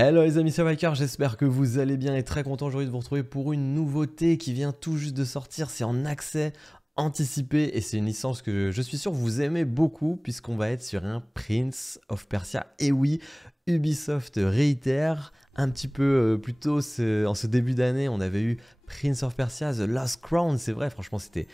Hello les amis Survivor, j'espère que vous allez bien et très content aujourd'hui de vous retrouver pour une nouveauté qui vient tout juste de sortir, c'est en accès anticipé et c'est une licence que je suis sûr vous aimez beaucoup puisqu'on va être sur un Prince of Persia. Et oui, Ubisoft réitère un petit peu euh, plus tôt en ce début d'année, on avait eu Prince of Persia The Last Crown, c'est vrai, franchement c'était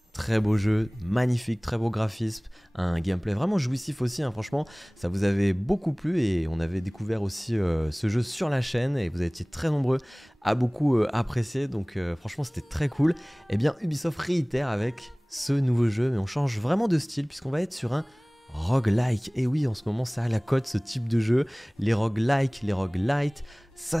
Très beau jeu, magnifique, très beau graphisme, un gameplay vraiment jouissif aussi, hein, franchement, ça vous avait beaucoup plu et on avait découvert aussi euh, ce jeu sur la chaîne et vous été très nombreux à beaucoup euh, apprécier, donc euh, franchement c'était très cool. Et eh bien Ubisoft réitère avec ce nouveau jeu, mais on change vraiment de style puisqu'on va être sur un roguelike. Et oui, en ce moment, ça a la cote ce type de jeu. Les roguelike, les roguelites, ça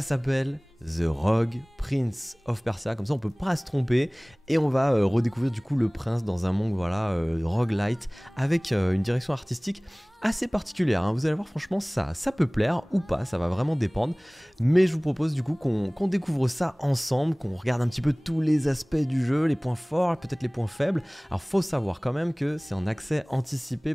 s'appelle The Rogue Prince of Persia. Comme ça, on peut pas se tromper. Et on va euh, redécouvrir du coup le prince dans un monde voilà euh, roguelite avec euh, une direction artistique assez particulière. Hein. Vous allez voir, franchement, ça, ça peut plaire ou pas, ça va vraiment dépendre. Mais je vous propose du coup qu'on découvre ça ensemble, qu'on regarde un petit peu tous les aspects du jeu, les points forts, peut-être les points faibles. Alors, faut savoir quand même que c'est en accès anticipé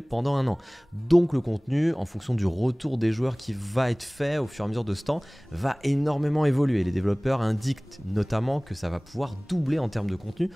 pendant un an. Donc, le contenu, en fonction du retour des joueurs qui va être fait au fur et à mesure de ce temps, va énormément évoluer. Les développeurs indiquent notamment que ça va pouvoir doubler en termes de contenu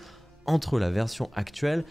entre la version actuelle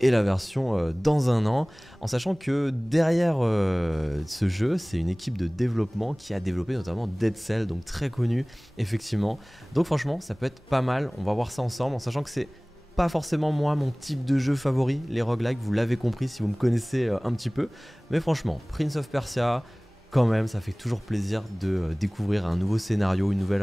et la version euh, dans un an, en sachant que derrière euh, ce jeu, c'est une équipe de développement qui a développé notamment Dead Cell, donc très connu effectivement. Donc franchement, ça peut être pas mal, on va voir ça ensemble, en sachant que c'est pas forcément moi mon type de jeu favori, les roguelikes, vous l'avez compris si vous me connaissez euh, un petit peu, mais franchement, Prince of Persia, quand même, ça fait toujours plaisir de découvrir un nouveau scénario, une nouvelle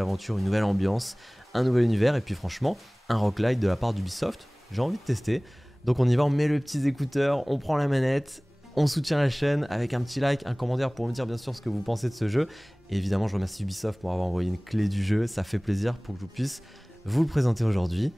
aventure, une nouvelle ambiance, un nouvel univers, et puis franchement, un roguelike de la part d'Ubisoft, j'ai envie de tester. Donc on y va, on met le petits écouteurs, on prend la manette, on soutient la chaîne avec un petit like, un commentaire pour me dire bien sûr ce que vous pensez de ce jeu. Et évidemment, je remercie Ubisoft pour avoir envoyé une clé du jeu, ça fait plaisir pour que je puisse vous le présenter aujourd'hui.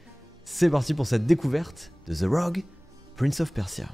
C'est parti pour cette découverte de The Rogue, Prince of Persia.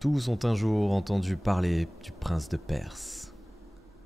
Tous ont un jour entendu parler du prince de Perse.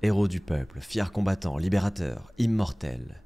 Héros du peuple, fier combattant, libérateur, immortel.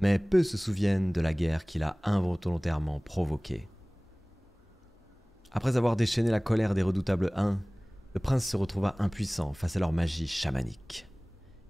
Mais peu se souviennent de la guerre qu'il a involontairement provoquée. Après avoir déchaîné la colère des redoutables Huns, le prince se retrouva impuissant face à leur magie chamanique.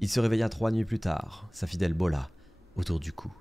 Il se réveilla trois nuits plus tard, sa fidèle Bola, autour du cou.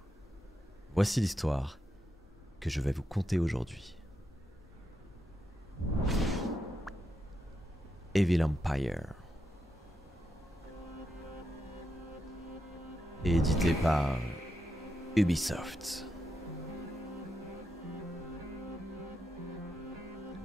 Voici l'histoire que je vais vous conter aujourd'hui. Evil Empire. Édité par Ubisoft.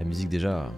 La musique déjà...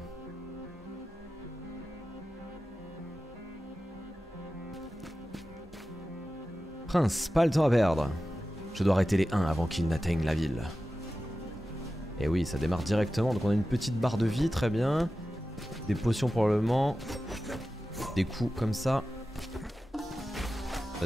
Prince, pas le temps à perdre. Je dois arrêter les 1 avant qu'ils n'atteignent la ville. Et oui, ça démarre directement. Donc on a une petite barre de vie, très bien. Des potions probablement. Des coups comme ça.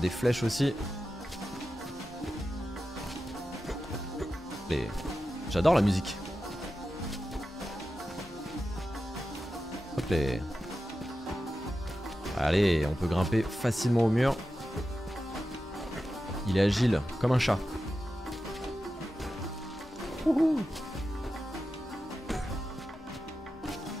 Des flèches aussi. J'adore la musique. Allez, on peut grimper facilement au mur. Il est agile, comme un chat.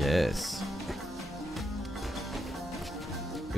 Yes.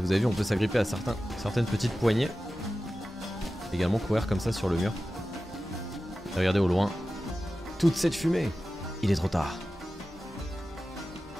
Vous avez vu, on peut s'agripper à certains, certaines petites poignées. Également courir comme ça sur le mur. regardez au loin. Toute cette fumée. Il est trop tard.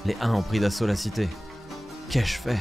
Les uns ont pris d'assaut la cité. Qu'ai-je fait?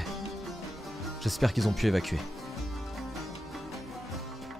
J'espère qu'ils ont pu évacuer.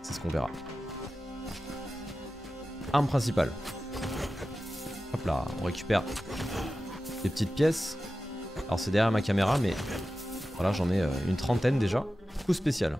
C'est ce qu'on verra. Arme principale. Hop là, on récupère des petites pièces. Alors c'est derrière ma caméra, mais voilà, j'en ai euh, une trentaine déjà. Coup spécial.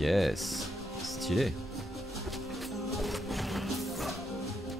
Yes, stylé.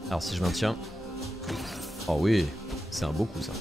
Alors si je maintiens. Oh oui, c'est un beau coup ça.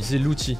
c'est l'outil.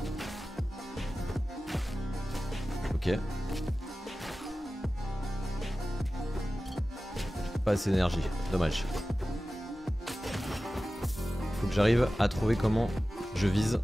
Ok. Pas assez d'énergie, dommage. Faut que j'arrive à trouver comment je vise.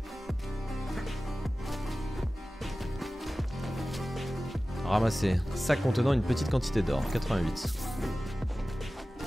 Ramasser. Sac contenant une petite quantité d'or, 88.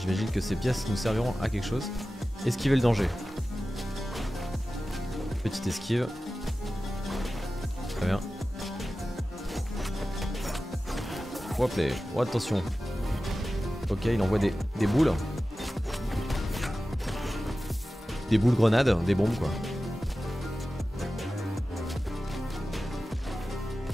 J'imagine que ces pièces nous serviront à quelque chose. Esquiver le danger. Petite esquive. Très bien. Là. Oh, attention. Ok, il envoie des, des boules. Des boules grenades, des bombes quoi.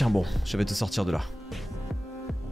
Tiens bon, je vais te sortir de là.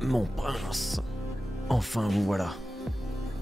Mon prince. Enfin vous voilà.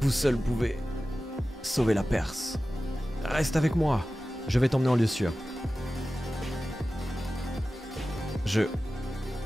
Vous seul pouvez sauver la Perse. Reste avec moi. Je vais t'emmener en lieu sûr. Je...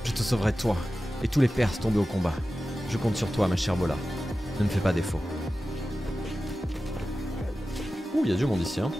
Je te sauverai toi et tous les Perses tombés au combat. Je compte sur toi, ma chère Bola. Ne me fais pas défaut. Ouh, il y a du monde ici, hein.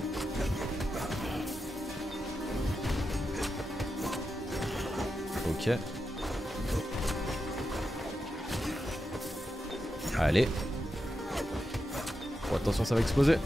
Ok. Allez. Oh, attention, ça va exploser.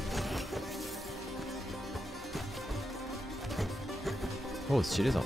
Oh, stylé ça.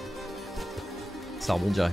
Ça rebondirait.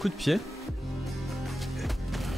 Coup de pied.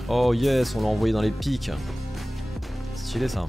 Oh yes, on l'a envoyé dans les pics. Stylé ça.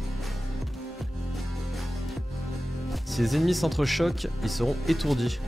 Si les ennemis s'entrechoquent, ils seront étourdis.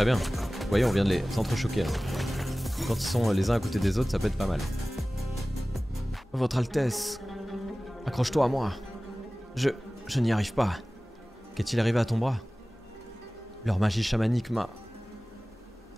Très bien. Vous voyez, on vient de les s'entrechoquer là. Quand ils sont les uns à côté des autres, ça peut être pas mal. Votre Altesse, accroche-toi à moi. Je... je n'y arrive pas. Qu'est-il arrivé à ton bras? Leur magie chamanique m'a...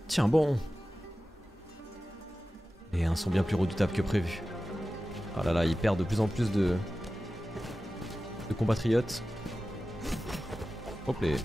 Tiens bon. Les uns sont bien plus redoutables que prévu. Ah là là, ils perdent de plus en plus de... de compatriotes. Hop les...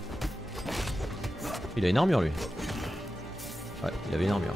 Il a une armure lui. Ouais, il avait une armure.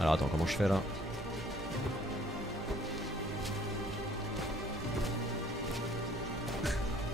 Alors attends, comment je fais là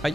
Aïe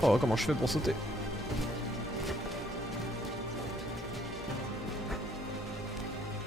Oh, comment je fais pour sauter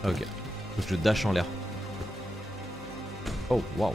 ah, Ok. Faut que je dash en l'air. Oh, waouh.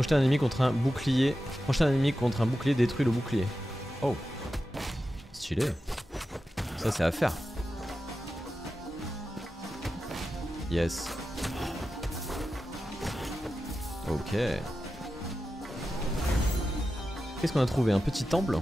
Projeter un ennemi contre un bouclier. Projeter un ennemi contre un bouclier détruit le bouclier. Oh. Stylé. Ça c'est à faire. Yes. Ok. Qu'est-ce qu'on a trouvé? Un petit temple?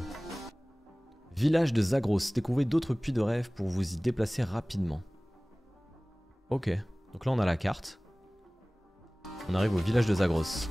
Village de Zagros. Découvrez d'autres puits de rêve pour vous y déplacer rapidement. Ok. Donc là on a la carte. On arrive au village de Zagros.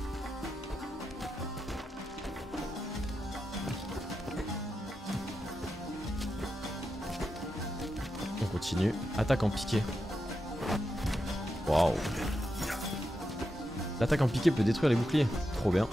Continue. Attaque en piqué. Waouh. L'attaque en piqué peut détruire les boucliers. Trop bien.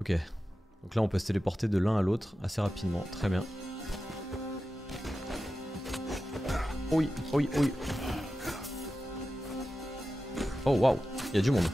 Ok. Donc là on peut se téléporter de l'un à l'autre assez rapidement. Très bien. Oui, oui, oui. Oh waouh, il y a du monde.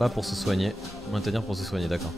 Pas pour se soigner. Maintenir pour se soigner, d'accord.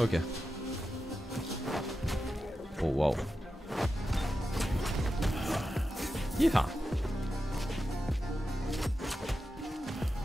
Ok. Oh waouh. Yeeha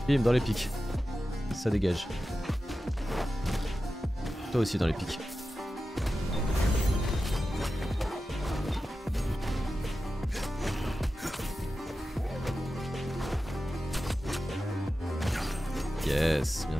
Bim, dans les pics. Ça dégage. Toi aussi dans les pics.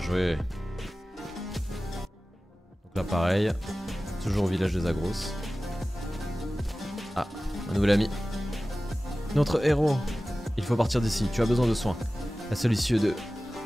Joué. Là pareil, toujours au village de Zagros. Ah, un nouvel ami. Notre héros. Il faut partir d'ici, tu as besoin de soins. La seule issue est de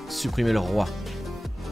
supprimer le roi.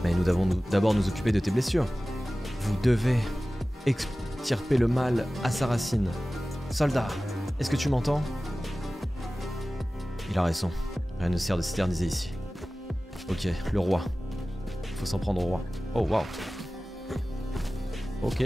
Mais nous devons d'abord nous occuper de tes blessures. Vous devez extirper le mal à sa racine. Soldat, est-ce que tu m'entends? Il a raison. Rien ne sert de s'éterniser ici. Ok, le roi. S'en prendre au roi. Oh, waouh. Ok.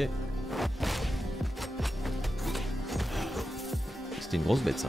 C'était une grosse bête, ça.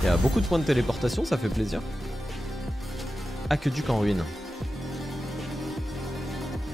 Il y a beaucoup de points de téléportation, ça fait plaisir. Aqueduc en ruine.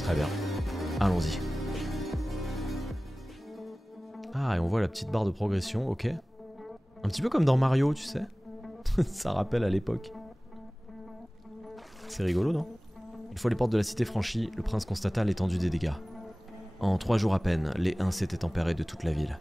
Très bien. Allons-y. Ah, et on voit la petite barre de progression, ok. Un petit peu comme dans Mario, tu sais. Ça rappelle à l'époque. C'est rigolo, non? Une fois les portes de la cité franchies, le prince constata l'étendue des dégâts. En trois jours à peine, les uns s'étaient emparés de toute la ville.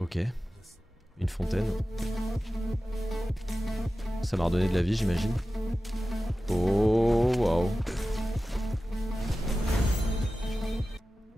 Ok. Une fontaine. Ça m'a redonné de la vie, j'imagine. Oh, waouh.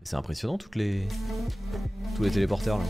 C'est impressionnant toutes les... Tous les téléporteurs là.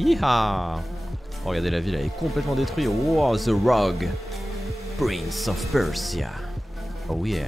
Iha oh, Regardez la ville, elle est complètement détruite. Wow, The Rogue. Prince of Persia. Oh yeah.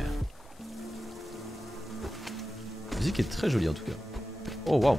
La musique est très jolie en tout cas. Oh wow.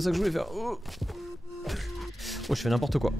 C'est ça que je voulais faire. Oh, oh je fais n'importe quoi.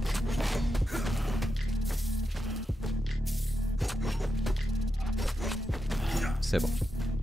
C'est bon.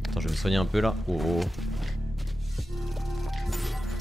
Attends, je vais me soigner un peu là. Oh, oh.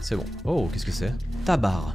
C'est bon. Oh, qu'est-ce que c'est? Tabar.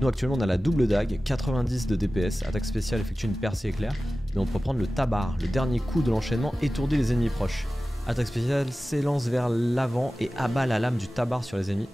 Nous actuellement on a la double dague, 90 de DPS, attaque spéciale effectue une percée éclair, mais on peut prendre le tabar, le dernier coup de l'enchaînement étourdit les ennemis proches. Attaque spéciale s'élance vers l'avant et abat la lame du tabar sur les ennemis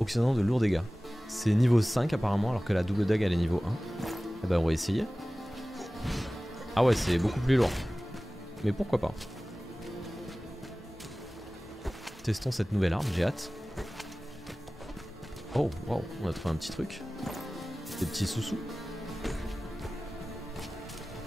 occasionnant de lourds dégâts. C'est niveau 5 apparemment, alors que la double dague elle est niveau 1. Eh ben on va essayer. Ah ouais, c'est beaucoup plus lourd. Mais pourquoi pas. Testons cette nouvelle arme, j'ai hâte. Oh, wow, on a trouvé un petit truc. Des petits sous-sous.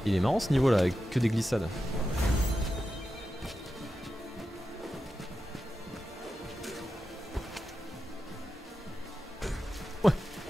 Il est marrant ce niveau là, avec que des glissades.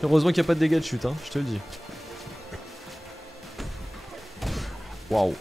Heureusement qu'il n'y a pas de dégâts de chute, hein, je te le dis. Waouh.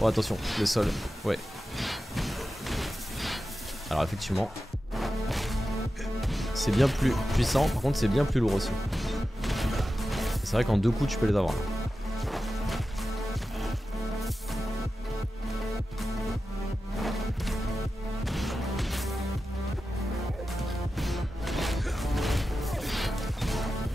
Oh attention, le sol. Ouais. Alors effectivement. C'est bien plus puissant, par contre c'est bien plus lourd aussi. C'est vrai qu'en deux coups tu peux les avoir.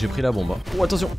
J'ai pris la bombe. Hein. Oh, attention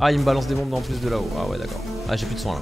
Ah, il me balance des bombes en plus de là-haut. Ah ouais, d'accord. Ah, j'ai plus de soin là.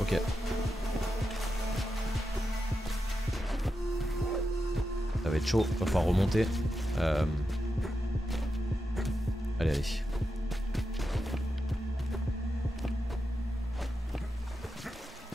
Ok. Ça va être chaud, va falloir remonter. Euh... Allez, allez.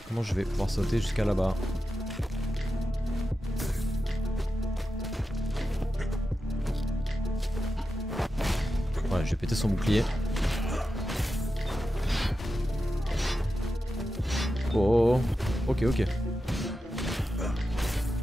Comment je vais pouvoir sauter jusqu'à là-bas? Bouclier. Oh, ok, ok.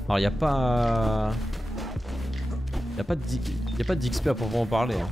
Alors, il n'y a pas... Il n'y a pas d'XP à en parler. Hein.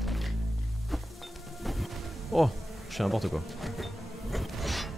Oh, je fais n'importe quoi.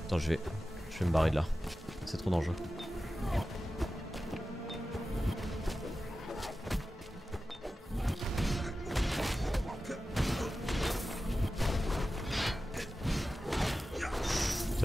Attends, je vais, je vais me barrer de là. C'est trop dangereux.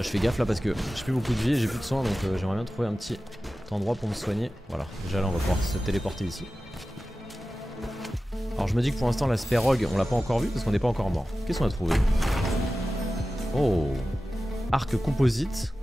Je fais gaffe là parce que j'ai plus beaucoup de vie et j'ai plus de soins donc euh, j'aimerais bien trouver un petit endroit pour me soigner. Voilà, déjà là on va pouvoir se téléporter ici. Alors je me dis que pour l'instant l'aspect rogue on l'a pas encore vu parce qu'on n'est pas encore mort. Qu'est-ce qu'on a trouvé? Oh Arc composite.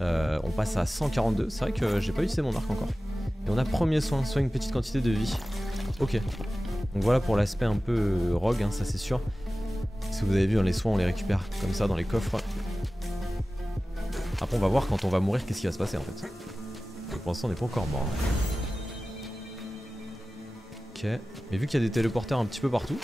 Euh, on passe à 142. C'est vrai que j'ai pas utilisé mon arc encore. Et on a premier soin, soit une petite quantité de vie. Ok. Donc voilà pour l'aspect un peu rogue, hein, ça c'est sûr. Si vous avez vu, hein, les soins on les récupère comme ça dans les coffres. Après, on va voir quand on va mourir qu'est-ce qui va se passer en fait. pour l'instant, on n'est pas encore mort. Ok. Mais vu qu'il y a des téléporteurs un petit peu partout,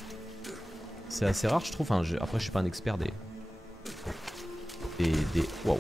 c'est assez rare, je trouve. Enfin, après, je suis pas un expert des. Des. Des. Waouh.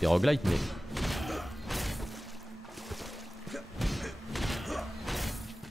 Des roguelites, mais.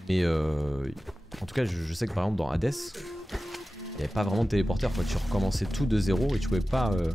Mais euh, en tout cas, je, sais que par exemple dans Hades, il n'y avait pas vraiment de téléporteur. Quoi. Tu recommençais tout de zéro et tu pouvais pas euh,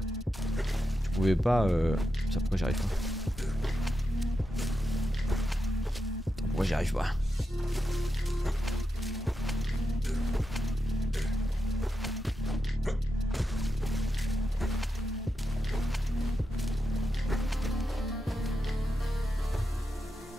pouvais pas... Euh... Ça pourquoi j'arrive pas pourquoi j'y arrive pas.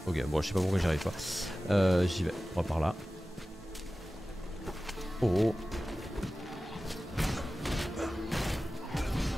Ok, bon, je sais pas pourquoi j'y arrive pas. Euh, j'y vais, on va par là. Oh, oh.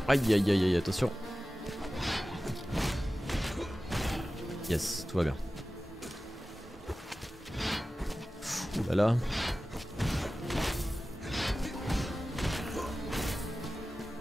Aïe aïe aïe aïe, attention. Yes, tout va bien. Ouh là.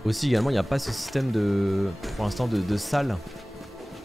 Aussi également, il n'y a pas ce système de, pour l'instant, de, de salle.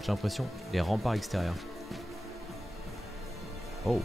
J'ai l'impression, les remparts extérieurs. Oh.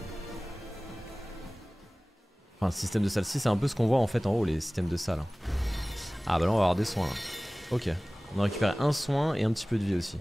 Enfin, système de salle. Si, c'est un peu ce qu'on voit en fait en haut, les systèmes de salle. Ah bah là, on va avoir des soins là. Ok. On a récupéré un soin et un petit peu de vie aussi.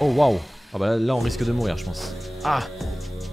Oh waouh Ah bah là, on risque de mourir je pense. Ah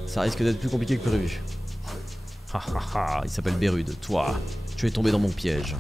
Ça risque d'être plus compliqué que prévu. Ha ha ha, il s'appelle Berude. Toi, tu es tombé dans mon piège.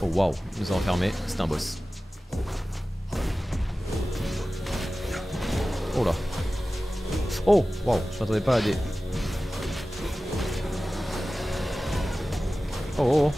Oh waouh, il nous a enfermés, c'est un boss. Oh là. Oh waouh, je m'attendais pas à des... Oh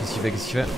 Qu'est-ce qu'il fait Qu'est-ce qu'il fait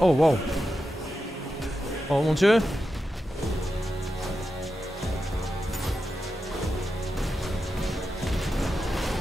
Oh wow Oh mon dieu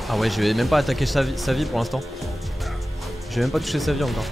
Ah ouais, je vais même pas attaquer sa vie, sa vie pour l'instant. Je vais même pas toucher sa vie encore.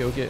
Ok, ok,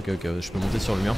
ok, ok. Je peux monter sur le mur.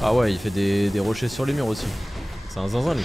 Ah ouais, il fait des, des rochers sur les murs aussi. C'est un zinzin lui.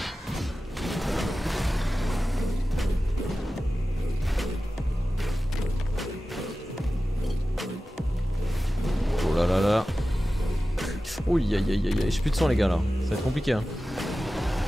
Oh aïe aïe aïe j'ai plus de sang les gars là. Ça va être compliqué hein.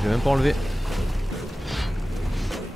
Je vais même pas enlever.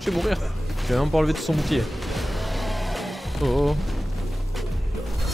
Je vais mourir. Je vais même pas enlever tout son bouclier. Oh oh.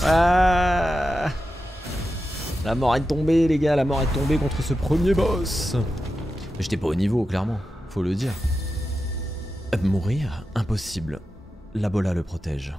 Ah La mort est tombée les gars, la mort est tombée contre ce premier boss. Mais j'étais pas au niveau clairement, faut le dire. Mourir Impossible. La Bola le protège.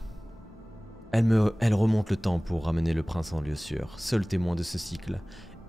Elle, me, elle remonte le temps pour ramener le prince en lieu sûr. Seul témoin de ce cycle,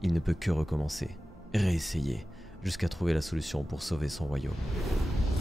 il ne peut que recommencer, réessayer, jusqu'à trouver la solution pour sauver son royaume.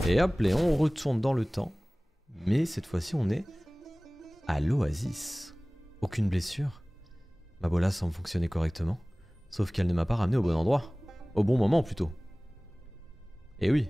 Et hop, et on retourne dans le temps. Mais cette fois-ci, on est à l'oasis. Aucune blessure. Ma bola semble fonctionner correctement. Sauf qu'elle ne m'a pas ramené au bon endroit. Au bon moment plutôt. Et oui,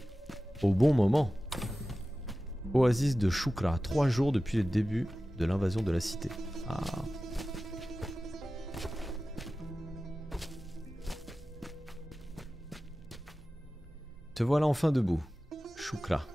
au bon moment. Oasis de Shukra, trois jours depuis le début de l'invasion de la cité. Ah. Te voilà enfin debout, Shukra.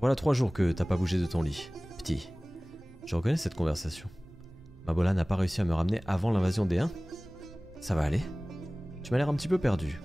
Voilà trois jours que t'as pas bougé de ton lit, petit. Je reconnais cette conversation. Mabola n'a pas réussi à me ramener avant l'invasion des 1 Ça va aller Tu m'as l'air un petit peu perdu.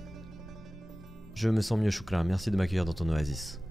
Je me sens mieux, Shukra. Merci de m'accueillir dans ton oasis.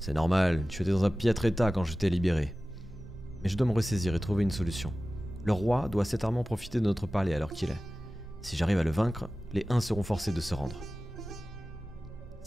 C'est normal, tu étais dans un piètre état quand je t'ai libéré. Mais je dois me ressaisir et trouver une solution. Le roi doit certainement profiter de notre palais alors qu'il est. Si j'arrive à le vaincre, les 1 seront forcés de se rendre.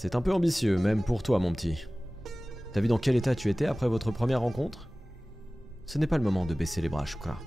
C'est un peu ambitieux, même pour toi, mon petit. T'as vu dans quel état tu étais après votre première rencontre? Ce n'est pas le moment de baisser les bras, Shukra.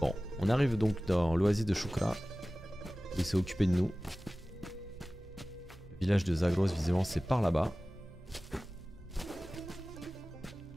Bon, on arrive donc dans l'oasis de Shukra. Il s'est occupé de nous. Village de Zagros, visiblement, c'est par là-bas.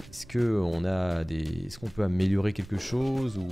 Est-ce que on a des. Est-ce qu'on peut améliorer quelque chose ou.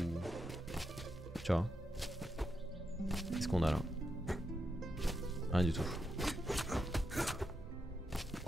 Tu vois? Qu'est-ce qu'on a là? Rien du tout.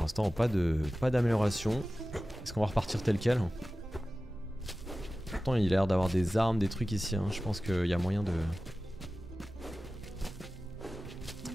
Pour l'instant, pas de pas d'amélioration. Est-ce qu'on va repartir tel quel Pourtant, il a l'air d'avoir des armes, des trucs ici. Hein. Je pense qu'il y a moyen de.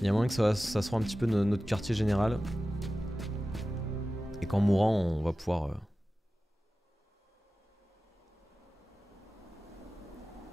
Il y a moyen que ça, ça soit un petit peu notre quartier général. Et qu'en mourant, on va pouvoir... Euh...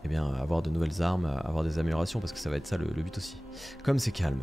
Eh bien avoir de nouvelles armes, avoir des améliorations, parce que ça va être ça le, but aussi. Comme c'est calme,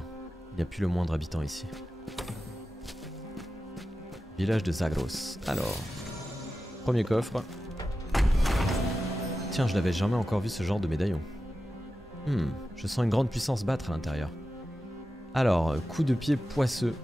il n'y a plus le moindre habitant ici. Village de Zagros. Alors, premier coffre. Tiens, je n'avais jamais encore vu ce genre de médaillon. Hmm, je sens une grande puissance battre à l'intérieur. Alors, coup de pied poisseux.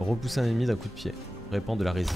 Repousser un ennemi d'un coup de pied. Répand de la résine.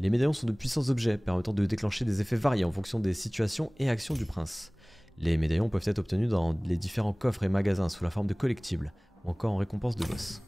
Les médaillons sont de puissants objets permettant de déclencher des effets variés en fonction des situations et actions du prince. Les médaillons peuvent être obtenus dans les différents coffres et magasins sous la forme de collectibles, ou encore en récompense de boss.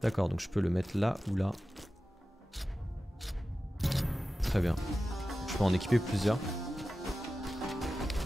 D'accord, donc je peux le mettre là ou là. Très bien. Je peux en équiper plusieurs.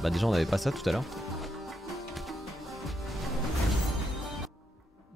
Bah déjà on avait pas ça tout à l'heure.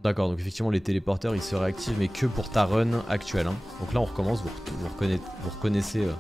D'accord, donc effectivement les téléporteurs ils se réactivent mais que pour ta run actuelle. Hein. Donc là on recommence, vous, vous, reconnaissez euh,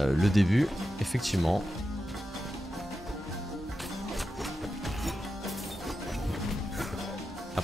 euh, le début, effectivement.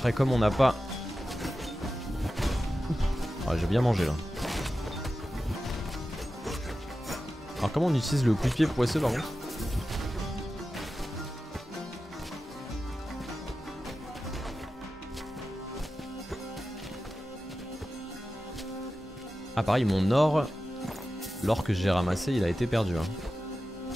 Après comme on n'a pas... Ah, j'ai bien mangé là. Alors comment on utilise le coup de pied poisseux par contre Ah pareil, mon or, l'or que j'ai ramassé, il a été perdu. Hein.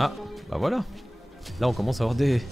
Ah, bah voilà. Là on commence à avoir des,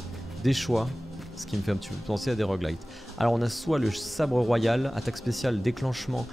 des choix. Ce qui me fait un petit peu penser à des roguelites. Alors on a soit le sabre royal, attaque spéciale, déclenchement,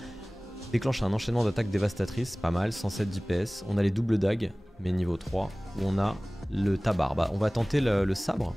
déclenche un enchaînement d'attaques dévastatrices, pas mal, 107 d'IPS. On a les doubles dagues, mais niveau 3, où on a le tabar. Bah on va tenter le, le sabre.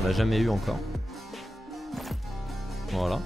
On l'a jamais eu encore. Voilà.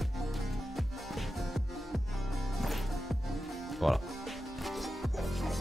Voilà.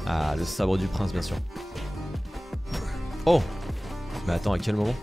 Ah, le sabre du prince, bien sûr. Oh Mais attends, à quel moment?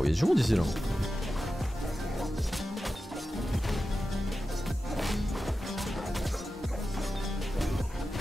Wow, il y a du monde ici, là.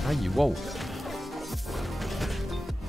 Aïe, wow.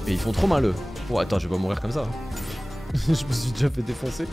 Mais ils font trop mal, eux. Oh, attends, je vais pas mourir comme ça. Hein. je me suis déjà fait défoncer.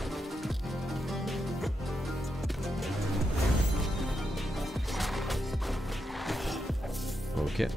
Ok.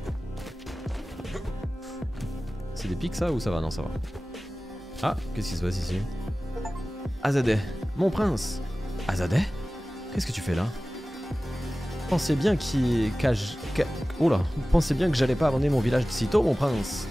C'est des pics ça ou ça va? Non ça va. Ah, qu'est-ce qui se passe ici? Azadeh, mon prince Azadeh? Qu'est-ce que tu fais là? Pensez bien qu'il... Oh là Pensez bien que j'allais pas abandonner mon village de sitôt, mon prince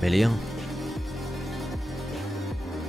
Mais Léon,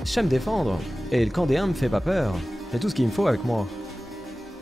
je sais me défendre. Et le camp des me fait pas peur. J'ai tout ce qu'il me faut avec moi.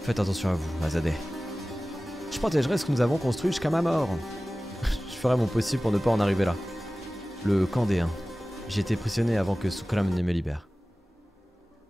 Faites attention à vous, Azadeh. Je protégerai ce que nous avons construit jusqu'à ma mort. je ferai mon possible pour ne pas en arriver là. Le camp des J'ai été prisonnier avant que Sukram ne me libère.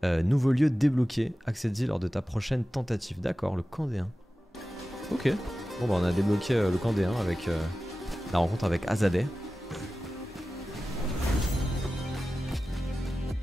Euh, nouveau lieu débloqué. Accède-y lors de ta prochaine tentative. D'accord, le camp des Ok. Bon bah on a débloqué euh, le camp des avec euh, la rencontre avec Azadeh.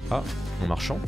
Ah, mon marchand.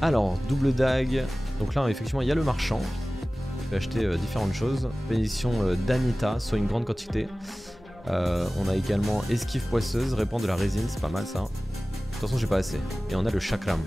Alors, double dague. Donc là, effectivement, il y a le marchand. On peut acheter différentes choses. Bénédiction euh, d'Anita, soit une grande quantité. On a également esquive poisseuse, répand de la résine, c'est pas mal ça. De toute façon, j'ai pas assez. Et on a le chakram.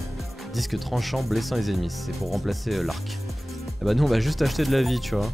Disque tranchant, blessant les ennemis. C'est pour remplacer l'arc. Et eh bah, nous, on va juste acheter de la vie, tu vois.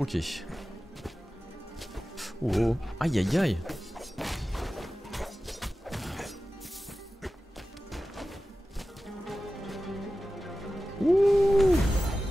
Ok. Oh, oh. Aïe aïe aïe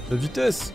La vitesse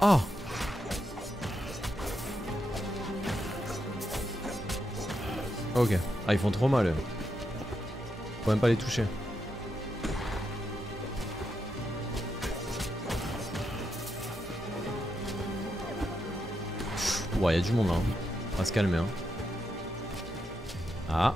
Ah Ok. Ah, ils font trop mal. Faut même pas les toucher. Ouais, il y a du monde là. Hein. On va se calmer. Hein. Ah.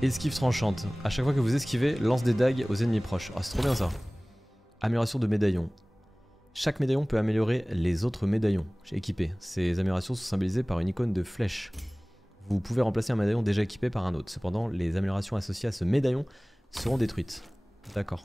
Esquive tranchante. A chaque fois que vous esquivez, lance des dagues aux ennemis proches. Ah, c'est trop bien ça. Amélioration de médaillons. Chaque médaillon peut améliorer les autres médaillons équipés. Ces améliorations sont symbolisées par une icône de flèche. Vous pouvez remplacer un médaillon déjà équipé par un autre. Cependant, les améliorations associées à ce médaillon seront détruites. D'accord.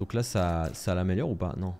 Donc là, ça, ça l'améliore ou pas? Non.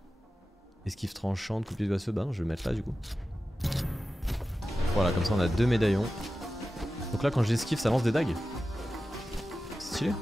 Esquive tranchante, coupure de vaisseau, bah non, je vais le mettre là du coup. Voilà, comme ça on a deux médaillons. Donc là, quand j'esquive, ça lance des dagues. Stylé.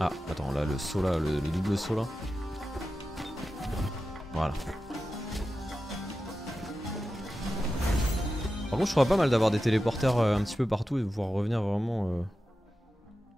Ah, attends, là, le saut là, le, double saut là. Voilà. Par contre, je trouve pas mal d'avoir des téléporteurs euh, un petit peu partout et de pouvoir revenir vraiment... Euh,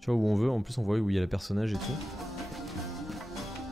tu où on veut. En plus, on voit où il y a le personnage et tout.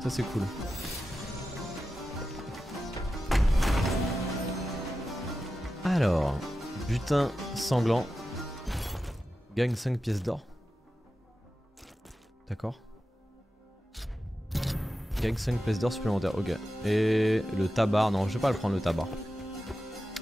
Ça, c'est cool. Alors, butin sanglant. Gagne 5 pièces d'or. D'accord. Gagne 5 pièces d'or supplémentaires, ok. Et le tabac, non je vais pas le prendre le tabac.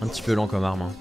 Un petit peu lent comme arme. Hein.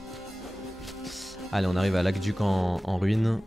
Allez on arrive à l'aqueduc en, en ruine.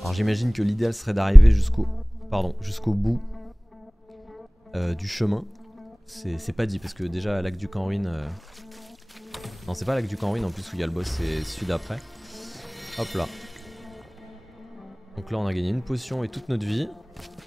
Alors j'imagine que l'idéal serait d'arriver jusqu'au pardon jusqu'au bout euh, du chemin. C'est pas dit parce que déjà l'aqueduc en ruine... Euh, non c'est pas l'aqueduc en ruine en plus où il y a le boss c'est celui d'après. Hop là. Donc là on a gagné une potion et toute notre vie.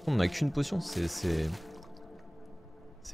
On a qu'une potion, c'est... C'est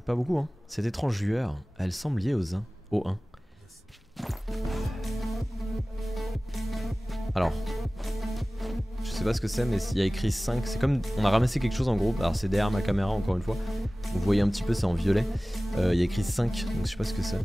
pas beaucoup hein. Cette étrange lueur, elle semble liée aux 1. Au 1. Alors, je sais pas ce que c'est, mais il y a écrit 5. C'est comme on a ramassé quelque chose en gros. Alors, c'est derrière ma caméra, encore une fois. Vous voyez un petit peu, c'est en violet. Euh, il y a écrit 5, donc je sais pas ce que c'est.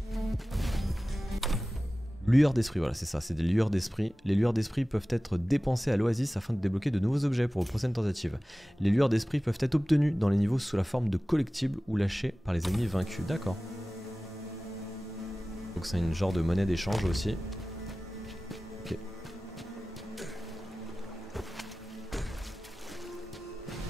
Lueur d'esprit, voilà, c'est ça, c'est des lueurs d'esprit. Les lueurs d'esprit peuvent être dépensées à l'oasis afin de débloquer de nouveaux objets pour vos prochaines tentatives. Les lueurs d'esprit peuvent être obtenues dans les niveaux sous la forme de collectibles ou lâchées par les ennemis vaincus. D'accord. Donc c'est une genre de monnaie d'échange aussi.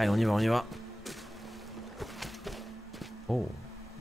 Allez, on y va, on y va. Oh.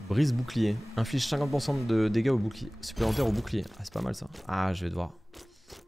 Brise bouclier. Inflige 50% de dégâts au bouclier. Supplémentaire au bouclier. Ah, c'est pas mal ça. Ah, je vais devoir.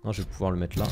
Non, je vais pouvoir le mettre là.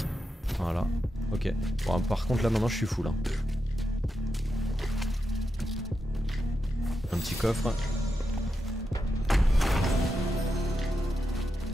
Voilà. Ok. Bon, par contre, là maintenant, je suis full. Hein. Un petit coffre.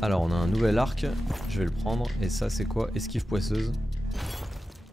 Alors, on a un nouvel arc. Je vais le prendre. Et ça, c'est quoi? Esquive poisseuse.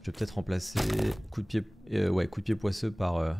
Je vais peut-être remplacer coup de pied, euh, ouais, coup de pied poisseux par, euh,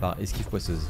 par esquive poisseuse.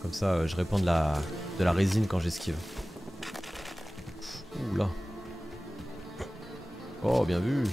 Comme ça, euh, je répands de la, de la résine quand j'esquive. Ouh là. Oh, bien vu.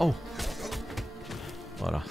Oh. Voilà.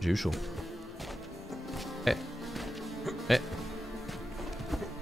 J'ai eu chaud.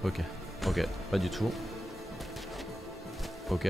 Ok. Ok. Pas du tout. Ok.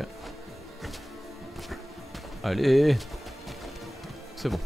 Allez C'est bon.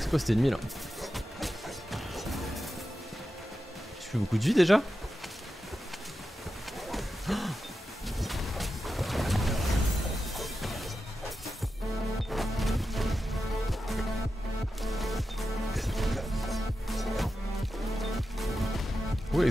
C'est quoi cet ennemi là? Tu fais beaucoup de vie déjà?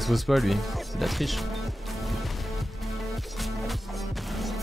Pourquoi il expose pas lui C'est de la triche.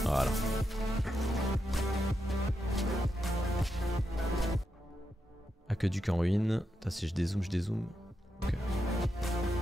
Voilà. Aqueduc en ruine. Attends, si je dézoome, je dézoome.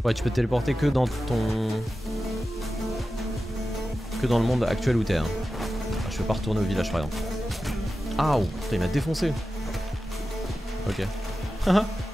Ouais, tu peux te téléporter que dans ton... Que dans le monde actuel où t'es. Hein. Ah, je peux pas retourner au village par exemple. Ah, putain, il m'a défoncé. Ok.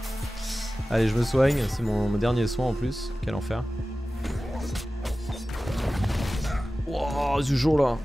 Allez, je me soigne. C'est mon, dernier soin en plus. Quel enfer. Wow, ce jour là.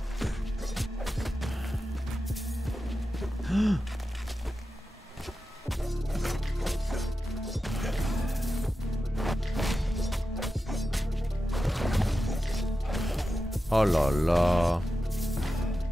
Oh là là.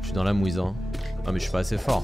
Je suis dans la mouise hein. Ah mais je suis pas assez fort.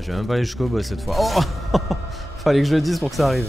Je vais même pas aller jusqu'au boss cette fois. Oh Fallait que je le dise pour que ça arrive.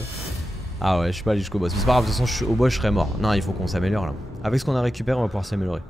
Ah ouais, je suis pas allé jusqu'au boss. Mais c'est pas grave, de toute façon, au boss, je serais mort. Non, il faut qu'on s'améliore là. Avec ce qu'on a récupéré, on va pouvoir s'améliorer.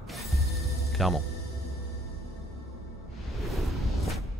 Clairement.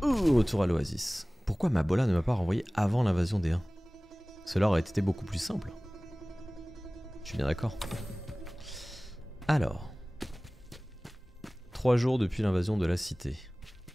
Ouh, retour à l'oasis. Pourquoi ma bola ne m'a pas renvoyé avant l'invasion des 1 Cela aurait été beaucoup plus simple. Je suis bien d'accord. Alors. 3 jours depuis l'invasion de la cité.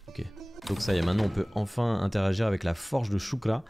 Ok. Donc ça y est, maintenant on peut enfin interagir avec la forge de Shukra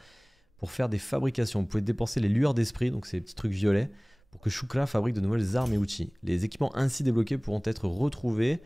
pour faire des fabrications. Vous pouvez dépenser les lueurs d'esprit, donc ces petits trucs violets, pour que Shukra fabrique de nouvelles armes et outils. Les équipements ainsi débloqués pourront être retrouvés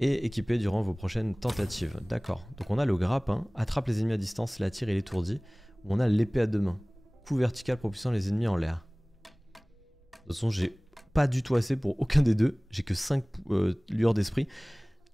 et équipés durant vos prochaines tentatives. D'accord. Donc on a le grappin, attrape les ennemis à distance, l'attire et l'étourdit. Ou on a l'épée à deux mains, coup vertical propulsant les ennemis en l'air. De toute façon, j'ai pas du tout assez pour aucun des deux. J'ai que 5 euh, lueurs d'esprit.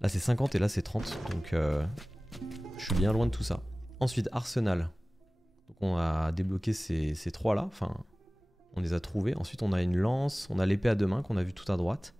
Là c'est 50 et là c'est 30. Donc euh, je suis bien loin de tout ça. Ensuite, arsenal. Donc on a débloqué ces, trois là. Enfin, on les a trouvés. Ensuite, on a une lance. On a l'épée à deux mains qu'on a vu tout à droite.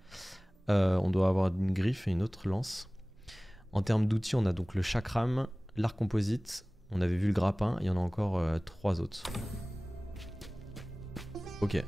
Euh, on doit avoir une griffe et une autre lance. En termes d'outils, on a donc le chakram, l'arc composite. On avait vu le grappin. Il y en a encore trois autres. Ok,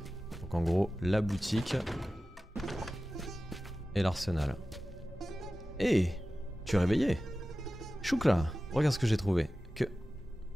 en gros, la boutique et l'arsenal. Hé Tu es réveillé? Choukla Regarde ce que j'ai trouvé. Que...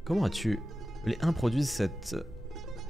Comment as-tu... Les 1 produisent cette...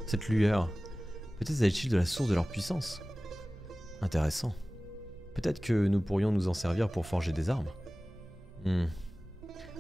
cette lueur. Peut-être s'agit-il de la source de leur puissance. Intéressant. Peut-être que nous pourrions nous en servir pour forger des armes. Hmm.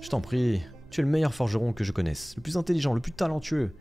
Je t'en prie, tu es le meilleur forgeron que je connaisse, le plus intelligent, le plus talentueux.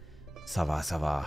Ça va, ça va.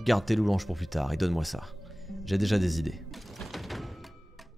Garde tes louanges pour plus tard et donne-moi ça. J'ai déjà des idées.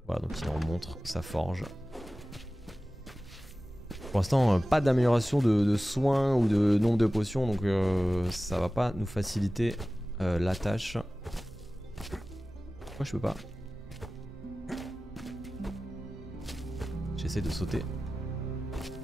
Voilà, donc il en montre sa forge. Pour l'instant, euh, pas d'amélioration de, soins ou de nombre de potions, donc euh, ça va pas nous faciliter euh, la tâche. Pourquoi je peux pas J'essaie de sauter.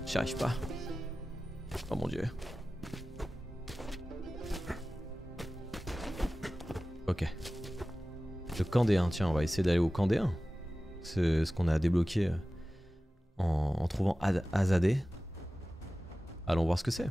J'y arrive pas. Oh mon dieu. Ok. Le 1, tiens, on va essayer d'aller au 1. C'est ce qu'on a débloqué en, trouvant Azadé. Allons voir ce que c'est.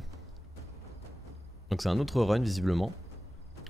Donc c'est un autre run visiblement.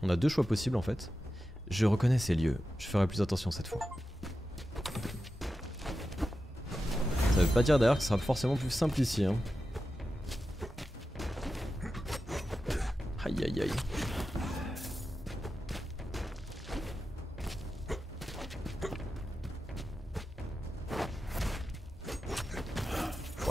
On a deux choix possibles en fait. Je reconnais ces lieux, je ferai plus attention cette fois. Ça veut pas dire d'ailleurs que ce sera forcément plus simple ici. Hein. Aïe aïe aïe.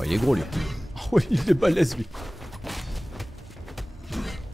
Il est gros lui. Oh, il est balèze lui.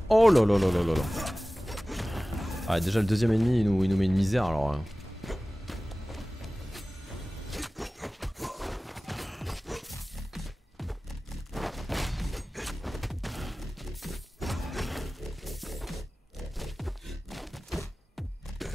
Oh là là là là là là. Ah, déjà le deuxième ennemi il nous, il nous met une misère alors. Hein.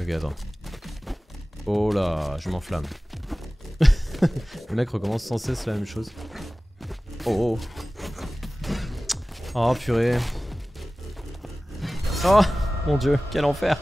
Ok, attends. Oh là, je m'enflamme. le mec recommence sans cesse la même chose. Oh, oh. Oh purée. Oh mon dieu, quel enfer.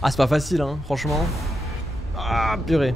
Ah c'est pas facile hein, franchement. Ah purée.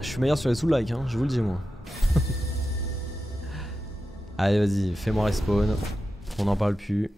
Je suis meilleur sur les sous-like hein, je vous le dis moi. Allez vas-y, fais-moi respawn. On n'en parle plus.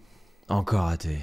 Encore raté.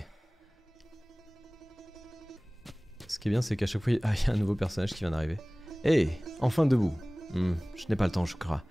Ce qui est bien c'est qu'à chaque fois il y a un nouveau personnage qui vient d'arriver. Hé, enfin debout. Hmm, je n'ai pas le temps je crois.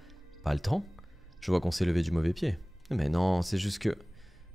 Pas le temps? Je vois qu'on s'est levé du mauvais pied. Mais non, c'est juste que...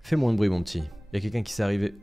Fais moins de bruit mon petit. Il y a quelqu'un qui s'est arrivé,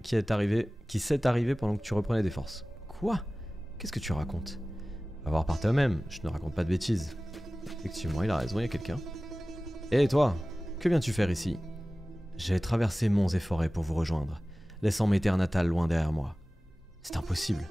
qui s'est arrivé pendant que tu reprenais des forces. Quoi? Qu'est-ce que tu racontes? Va voir par toi-même, je ne raconte pas de bêtises. Effectivement, il a raison, il y a quelqu'un. Hé toi, que viens-tu faire ici? J'ai traversé monts et forêts pour vous rejoindre, laissant mes terres natales loin derrière moi. C'est impossible.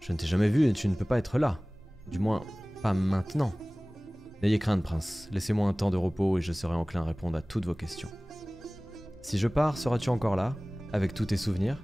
Je ne t'ai jamais vu et tu ne peux pas être là. Du moins, pas maintenant. N'ayez crainte, prince. Laissez-moi un temps de repos et je serai enclin à répondre à toutes vos questions. Si je pars, seras-tu encore là, avec tous tes souvenirs?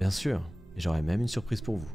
Bien sûr, j'aurai même une surprise pour vous.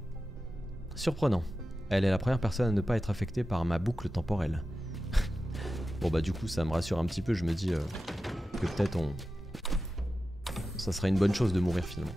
Surprenant. Elle est la première personne à ne pas être affectée par ma boucle temporelle. bon bah du coup ça me rassure un petit peu, je me dis euh, que peut-être on... Ça serait une bonne chose de mourir finalement.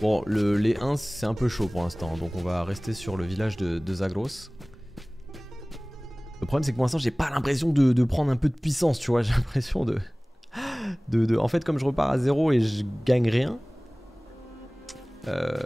Bon, le, les 1 c'est un peu chaud pour l'instant, donc on va rester sur le village de Zagros. Le problème c'est que pour l'instant j'ai pas l'impression de, prendre un peu de puissance, tu vois, j'ai l'impression de, de, En fait comme je repars à zéro et je gagne rien... Euh...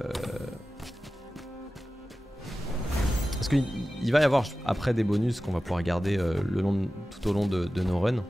Parce qu'il va y avoir après des bonus qu'on va pouvoir garder euh, le long, tout au long de, de nos runs.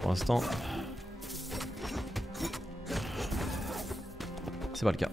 Pour l'instant... C'est pas le cas.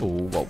Oh wow.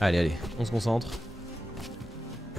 Allez, allez, on se concentre.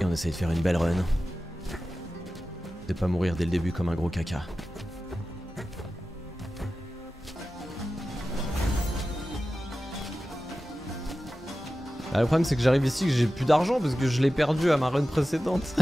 Et on essaye de faire une belle run. De pas mourir dès le début comme un gros caca. Ah, le problème c'est que j'arrive ici que j'ai plus d'argent parce que je l'ai perdu à ma run précédente.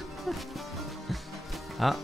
ah.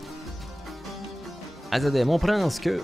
Azadeh, mon prince, que...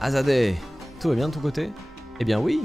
Azadeh, tout va bien de ton côté? Eh bien oui.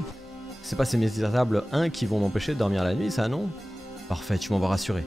C'est pas ces misérables 1 qui vont m'empêcher de dormir la nuit, ça non? Parfait, tu m'en vas rassurer.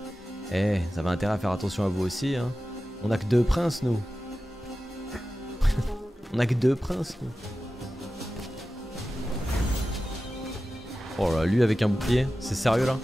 Eh, ça va intérêt à faire attention à vous aussi, hein. On a que deux princes, nous. On a que deux princes, nous. Oh là, lui avec un bouclier, c'est sérieux là?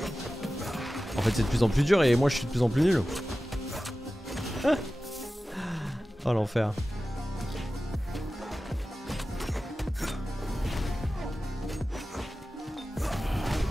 En fait c'est de plus en plus dur et moi je suis de plus en plus nul. oh l'enfer.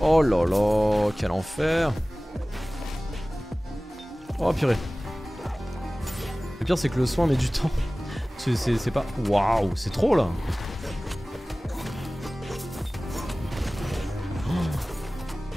Oh là là, quel enfer. Oh purée. Le pire c'est que le soin met du temps. C'est pas... Waouh, c'est trop là.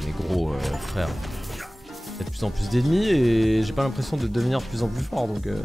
Mais gros euh, frère. Il y a de plus en plus d'ennemis et j'ai pas l'impression de devenir de plus en plus fort donc... Euh...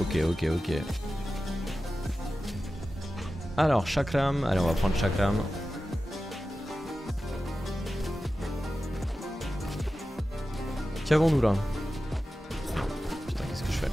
Ok, ok, ok. Alors, chakram. Allez, on va prendre chakram. Qu'avons-nous là Putain, qu'est-ce que je fais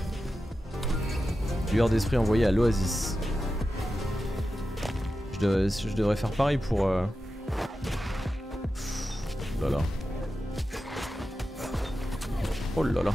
Lueur d'esprit envoyée à l'oasis. Je, devrais faire pareil pour... Euh... Oh là là. Oh là là.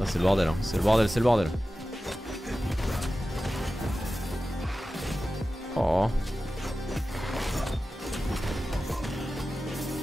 Ah, c'est le bordel, hein. c'est le bordel, c'est le bordel.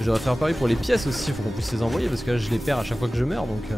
Je devrais faire pareil pour les pièces aussi, faut qu'on puisse les envoyer parce que là je les perds à chaque fois que je meurs donc... Euh...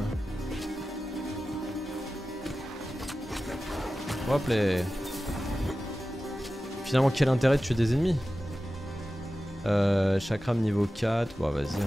Hop les... Finalement quel intérêt de tuer des ennemis? Euh, Chakram niveau 4, bon vas-y. Hein.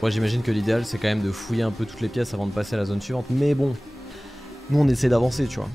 Moi j'imagine que l'idéal c'est quand même de fouiller un peu toutes les pièces avant de passer à la zone suivante, mais bon, nous on essaie d'avancer, tu vois.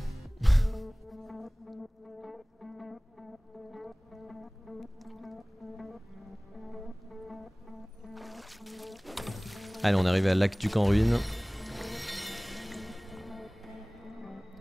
Allez, on est arrivé à lac du camp ruine.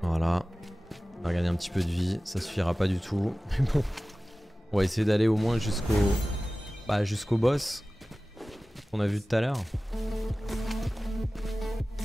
Voilà. On va regarder un petit peu de vie, ça suffira pas du tout. Mais bon, on va essayer d'aller au moins jusqu'au bah, jusqu'au boss qu'on a vu tout à l'heure.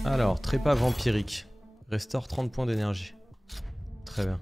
Alors, trépas vampirique. Restaure 30 points d'énergie. Très bien.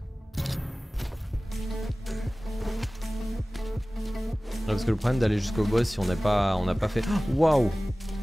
parce que le problème d'aller jusqu'au boss si on n'a pas on n'a pas fait. Waouh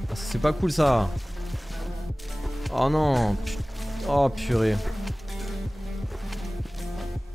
ah, C'est pas cool ça Oh non Oh purée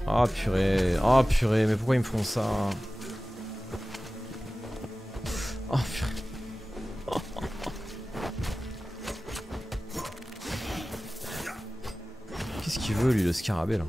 Oh purée Oh purée Mais pourquoi ils me font ça? Le scarabée là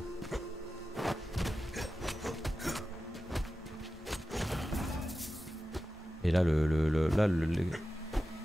Et là le, le, là le,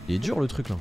il est dur le truc là.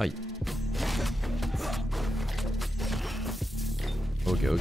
Aïe. Ok ok.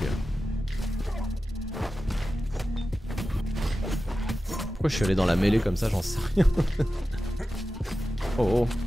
Pourquoi je suis allé dans la mêlée comme ça j'en sais rien. oh oh.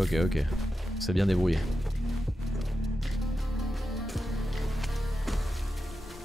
Ok, ok. C'est bien débrouillé.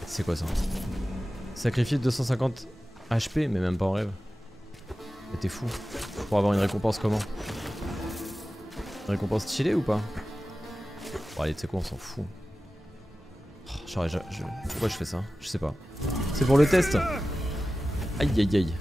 C'est quoi ça Sacrifier 250 HP, mais même pas en rêve. Mais t'es fou. Pour avoir une récompense comment Une récompense stylée ou pas Bon allez, tu sais quoi, on s'en fout. Oh, Pourquoi je fais ça Je sais pas. C'est pour le test Aïe aïe aïe.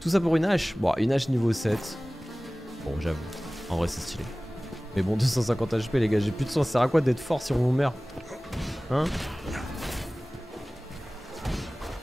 Tout ça pour une hache Bon, une hache niveau 7. Bon, j'avoue. En vrai, c'est stylé. Mais bon, 250 HP, les gars, j'ai plus de sang. Ça sert à quoi d'être fort si on meurt Hein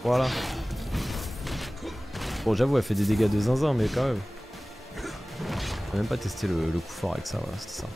Voilà. Bon, j'avoue, elle fait des dégâts de zinzin, mais quand même. On même pas testé le, coup fort avec ça, voilà, c'était ça.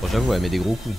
Bon, j'avoue, elle met des gros coups.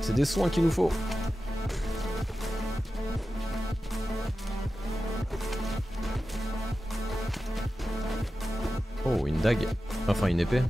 C'est des soins qu'il nous faut. Enfin, une épée.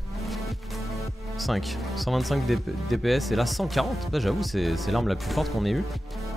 125. 125 DPS et là 140. Là j'avoue c'est l'arme la plus forte qu'on ait eue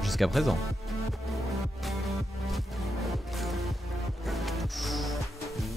jusqu'à présent.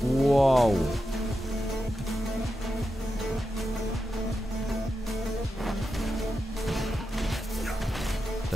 Waouh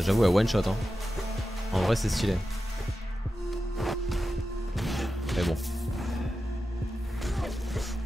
J'avoue elle one shot hein. En vrai c'est stylé.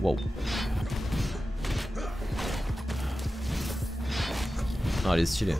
Wow. Ah, elle est stylée.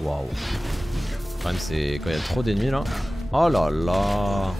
Waouh. Le problème, c'est quand il y a trop d'ennemis là. Oh là là.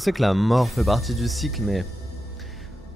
Je sais que la mort fait partie du cycle, mais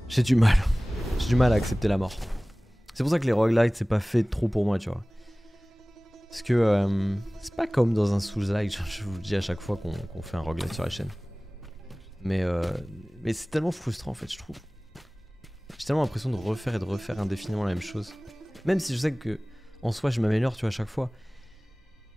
j'ai du mal. J'ai du mal à accepter la mort. C'est pour ça que les roguelites, c'est pas fait trop pour moi, tu vois. Parce que euh, c'est pas comme dans un Souls-like, je vous le dis à chaque fois qu'on fait un roguelite sur la chaîne. Mais, euh, mais c'est tellement frustrant en fait, je trouve. J'ai tellement l'impression de refaire et de refaire indéfiniment la même chose. Même si je sais que en soi je m'améliore, tu vois, à chaque fois.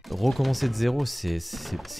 Recommencer de zéro, c'est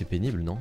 pénible, non?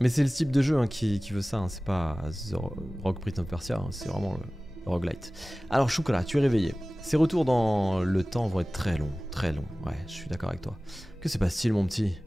Mais c'est le type de jeu hein, qui, veut ça, hein. c'est pas The Rock Prince of Persia, hein. c'est vraiment le, roguelite. Alors Choukala, tu es réveillé. Ces retours dans le temps vont être très longs, très longs. Ouais, je suis d'accord avec toi. Que c'est pas style mon petit?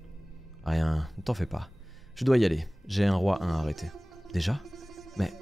Rien, ne t'en fais pas. Je dois y aller, j'ai un roi à arrêter. Déjà? Mais...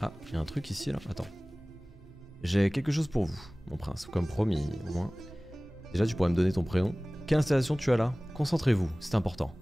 Ah, il y a un truc ici là, attends. J'ai quelque chose pour vous, mon prince, comme promis, au moins. Déjà, tu pourrais me donner ton prénom quelle installation tu as là? Concentrez-vous, c'est important.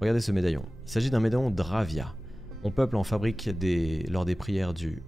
Regardez ce médaillon. Il s'agit d'un médaillon Dravia. Mon peuple en fabrique des... lors des prières du...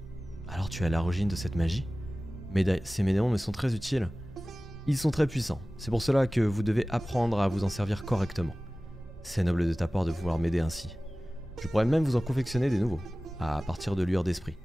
Alors tu es à l'origine de cette magie? Ces médaillons me sont très utiles. Ils sont très puissants. C'est pour cela que vous devez apprendre à vous en servir correctement. C'est noble de ta part de vouloir m'aider ainsi. Je pourrais même vous en confectionner des nouveaux, à partir de lueurs d'esprit.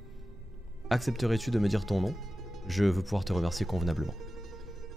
Accepterais-tu de me dire ton nom? Je veux pouvoir te remercier convenablement.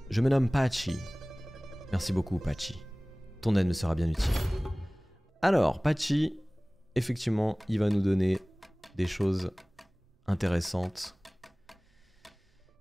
Je me nomme Pachi, Merci beaucoup, Pachi. Ton aide me sera bien utile. Alors, Pachi, effectivement, il va nous donner des choses intéressantes.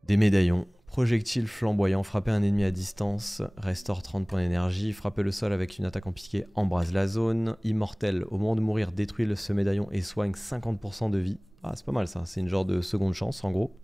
Des médaillons. Projectile flamboyant, frapper un ennemi à distance, restaure 30 points d'énergie, frapper le sol avec une attaque en piqué, embrase la zone, immortel, au moment de mourir, détruit ce médaillon et soigne 50% de vie. Ah, c'est pas mal ça, c'est une genre de seconde chance en gros.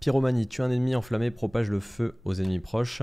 Pyromanie, tue un ennemi enflammé, propage le feu aux ennemis proches.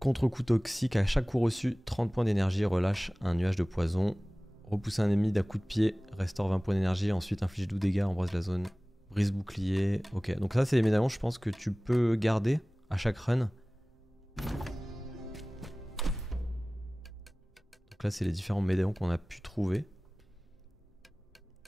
Contre-coup toxique, à chaque coup reçu, 30 points d'énergie, relâche un nuage de poison. Repousser un ennemi d'un coup de pied, restaure 20 points d'énergie, ensuite inflige 12 dégâts, embrase la zone, brise bouclier. Ok, donc ça c'est les médaillons, je pense que tu peux garder à chaque run. Donc là c'est les différents médaillons qu'on a pu trouver.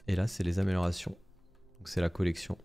Et là c'est les améliorations. Donc c'est la collection.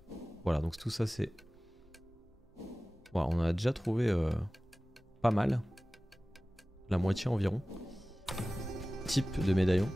Voilà, donc tout ça c'est... Voilà, on a déjà trouvé... Euh, pas mal. La moitié environ. Type de médaillon.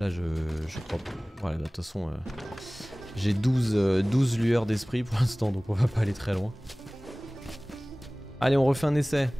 Là je, je crois. Voilà, bah, de toute façon, euh, j'ai 12, 12 euh, lueurs d'esprit pour l'instant, donc on va pas aller très loin. Allez, on refait un essai.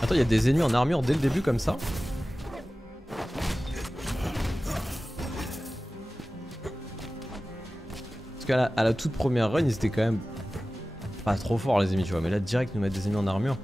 Attends, il y a des ennemis en armure dès le début comme ça? Parce qu'à la, toute première run, ils étaient quand même pas trop forts les ennemis, tu vois. Mais là, direct, nous mettre des ennemis en armure.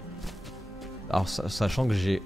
Alors, sachant que j'ai.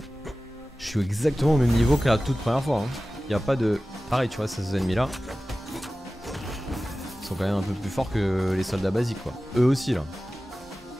Je suis exactement au même niveau que la toute première fois. Hein. Il n'y a pas de. Pareil, tu vois, ces ennemis-là. Ils sont quand même un peu plus forts que les soldats basiques, quoi. Eux aussi, là.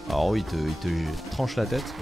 Alors, oui, ils te, ils te tranchent la tête.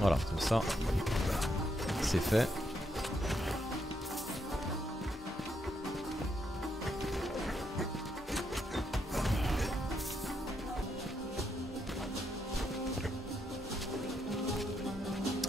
Voilà, comme ça. C'est fait.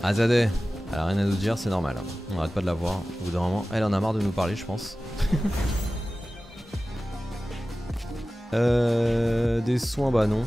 Azadeh, elle a rien à nous dire, c'est normal. On arrête pas de la voir. Au bout d'un moment, elle en a marre de nous parler, je pense. euh, des soins, bah non.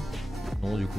Non, du coup.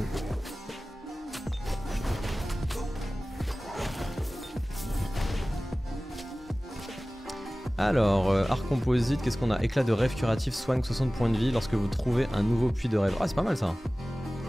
Alors, euh, art composite, qu'est-ce qu'on a? Éclat de rêve curatif, soigne 60 points de vie lorsque vous trouvez un nouveau puits de rêve. Ah, c'est pas mal ça.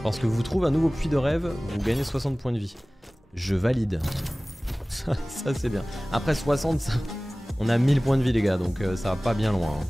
Lorsque vous trouvez un nouveau puits de rêve, vous gagnez 60 points de vie. Je valide. Ça, c'est bien. Après 60, ça- on a 1000 points de vie les gars, donc euh, ça va pas bien loin. hein.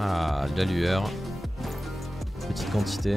Ah, de la lueur. Petite quantité.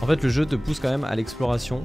En fait, le jeu te pousse quand même à l'exploration.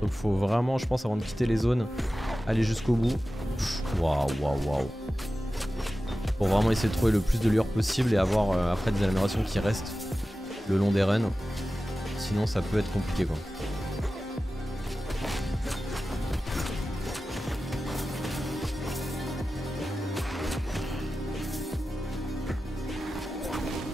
Donc faut vraiment, je pense, avant de quitter les zones, aller jusqu'au bout. Waouh, waouh, waouh. Pour vraiment essayer de trouver le plus de lueur possible et avoir euh, après des améliorations qui restent le long des runs. Sinon, ça peut être compliqué quoi.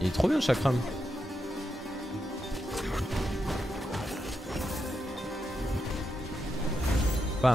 Il est trop bien chakram.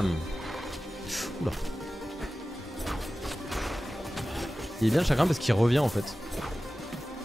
Oula. Il est bien le chakram parce qu'il revient en fait.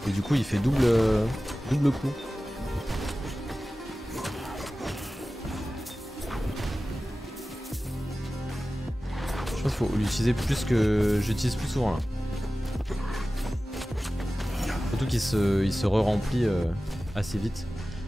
Et du coup il fait double, double coup. Je pense qu'il faut l'utiliser plus que... J'utilise plus souvent là. Surtout qu'il se, il se re-remplit euh, assez vite.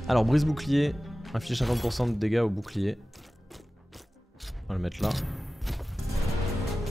Alors brise bouclier, inflige 50% de dégâts au bouclier. On va le mettre là.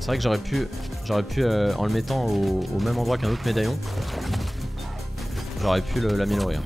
C'est vrai que j'aurais pu, j'aurais pu euh, en le mettant au, même endroit qu'un autre médaillon, j'aurais pu l'améliorer. hein.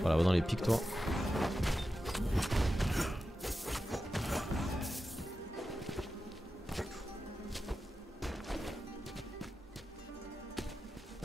Voilà, va dans les pics toi.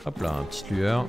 Hop là, une petite lueur.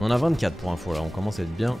On a 24 pour info là, on commence à être bien.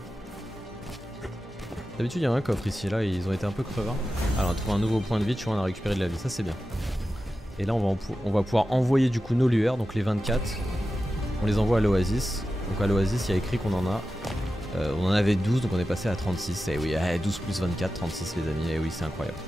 D'habitude il y a un coffre ici, là ils ont été un peu crevards. Alors on a trouvé un nouveau point de vie, tu vois on a récupéré de la vie, ça c'est bien. Et là on va, on va pouvoir envoyer du coup nos lueurs, donc les 24. On les envoie à l'Oasis. Donc à l'Oasis il y a écrit qu'on en a... euh, on en avait 12 donc on est passé à 36. Et oui, eh, 12 plus 24, 36 les amis, et oui c'est incroyable.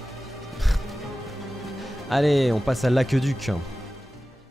Allez, on passe à l'Aqueduc.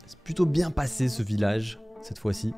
C'est plutôt bien passé ce village, cette fois-ci,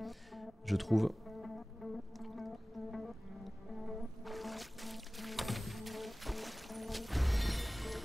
je trouve.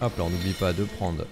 Hop là, on n'oublie pas de prendre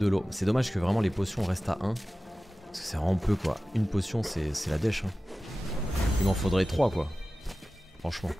de l'eau. C'est dommage que vraiment les potions restent à 1. Parce que c'est vraiment peu quoi. Une potion, c'est la dèche. hein. Il m'en faudrait 3 quoi. Franchement.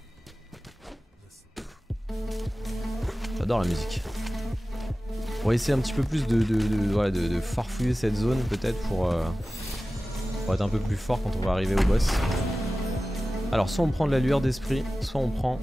J'adore la musique. On va essayer un petit peu plus de, de, de- farfouiller cette zone peut-être euh, pour être un peu plus fort quand on va arriver au boss. Alors soit on prend de la lueur d'esprit, soit on prend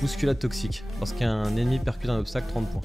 bousculade toxique. Lorsqu'un ennemi percute un obstacle, 30 points.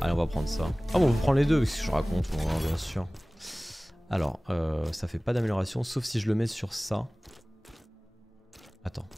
Allez on va prendre ça. Ah bon on prend les deux, qu'est-ce que je raconte moi, bien sûr. Alors, euh, ça fait pas d'amélioration, sauf si je le mets sur ça. Attends.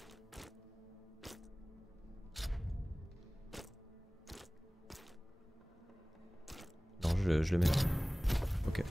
Non, je, je le mets là. Ok.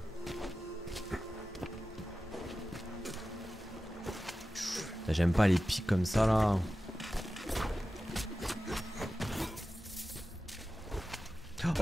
J'aime pas les pics comme ça là.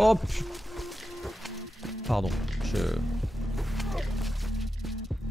Oh Pardon, je...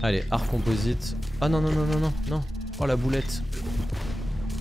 Allez, art composite. Ah non, non, non, non, non, non. Oh la boulette.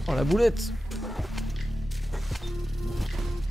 Oh la boulette.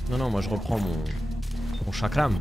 Non, non, moi je reprends mon, mon chakram.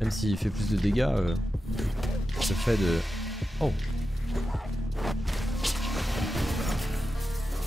Même s'il fait plus de dégâts, euh, le fait de... Oh.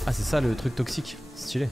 Ah c'est ça le truc toxique, stylé.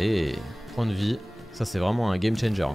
Allez, point de vie. Ça c'est vraiment un game changer.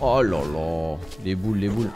Oh là là, les boules, les boules.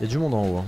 Il y a du monde en haut. hein.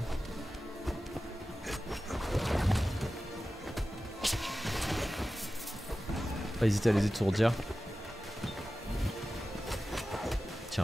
Pas hésiter à les étourdir.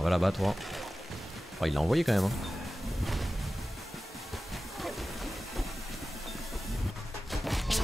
Tiens, va là-bas, toi. Oh, il l'a envoyé quand même. Hein.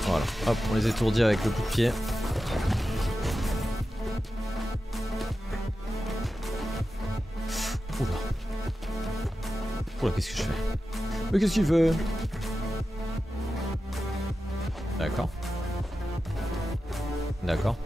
Voilà, hop, on les étourdit avec le coup de pied. Oula. Oula, qu'est-ce que je fais? Mais qu'est-ce qu'il veut D'accord. D'accord.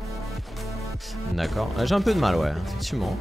D'accord. Ah, j'ai un peu de mal, ouais, effectivement.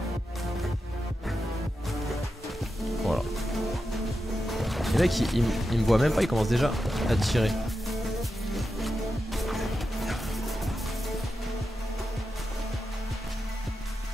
Ils, ils, ils me voient même pas, ils commencent déjà à tirer.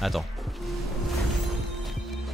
Attends.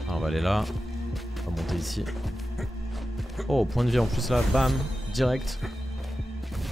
Ah, on va aller là. On va monter ici. Oh, point de vie en plus là, bam, direct.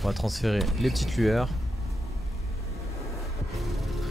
On va transférer les petites lueurs.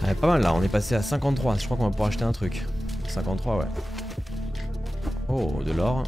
Ouais, pas mal là, on est passé à 53. Je crois qu'on va pouvoir acheter un truc. 53, ouais. Oh, de l'or.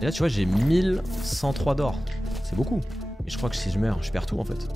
Et là, tu vois, j'ai 1103 d'or. C'est beaucoup. Mais je crois que si je meurs, je perds tout en fait.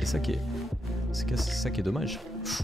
Et ça qui est. C'est ça qui est dommage.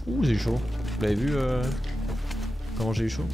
Ouh, j'ai eu chaud. Vous l'avez vu euh... Comment j'ai eu chaud?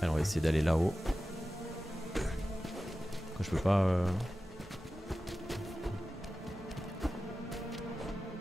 Alors, on va essayer d'aller là-haut. Quand je peux pas. Euh...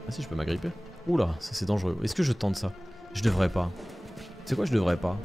Ah si, je peux m'agripper. Oula, ça c'est dangereux. Est-ce que je tente ça? Je devrais pas. C'est quoi, je devrais pas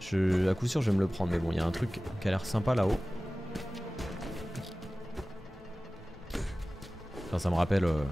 je, À coup sûr, je vais me le prendre. Mais bon, il y a un truc qui a l'air sympa là-haut. Ça me rappelle... Euh...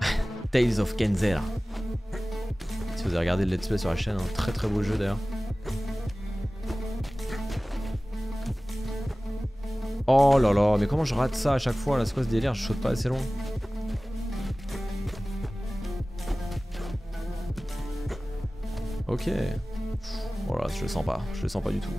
Tales of Kenzer. Si vous avez regardé le let's play sur la chaîne, un très très beau jeu d'ailleurs. Oh là là, mais comment je rate ça à chaque fois là C'est quoi ce délire? Je saute pas assez loin. Ok. Voilà, je le sens pas. Je le sens pas du tout.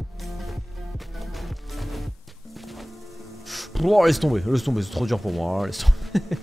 Oh, laisse tomber, laisse tomber, c'est trop dur pour moi. Laisse tomber.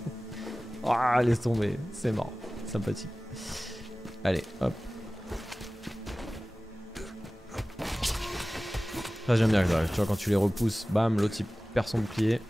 ah, laisse tomber, c'est mort. Sympathique. Allez, hop. Ça j'aime bien ça, tu vois quand tu les repousses, bam, l'autre il perd son bouclier.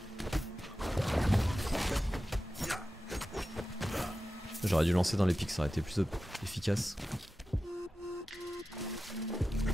J'aurais dû lancer dans les pics, ça aurait été plus efficace.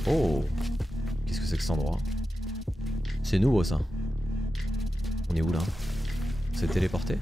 Oh. Qu'est-ce que c'est que cet endroit? C'est nouveau ça. On est où là? On s'est téléporté?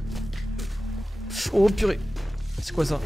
Oh purée. C'est quoi ça?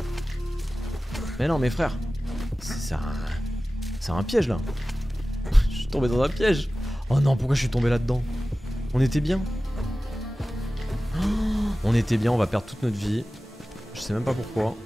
Mais non mes frères C'est un... C'est un piège là. Je suis tombé dans un piège. Oh non pourquoi je suis tombé là-dedans? On était bien. On était bien, on va perdre toute notre vie. Je sais même pas pourquoi.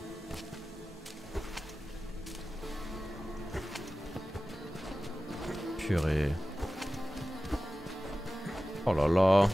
Oh là là.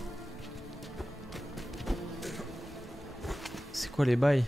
C'est quoi les bails?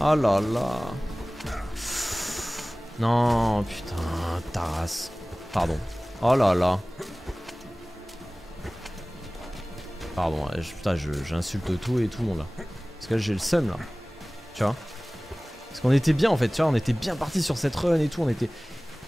Oh là là. Non, putain, Taras. Pardon. Oh là là. Pardon, putain, j'insulte tout et tout le monde là. Parce que j'ai le seum là. Tu vois? Parce qu'on était bien en fait, tu vois, on était bien parti sur cette run et tout, on était...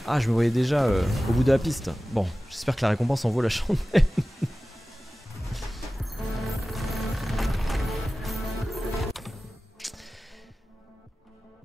Ah, je me voyais déjà euh, au bout de la piste. Bon, j'espère que la récompense en vaut la chandelle.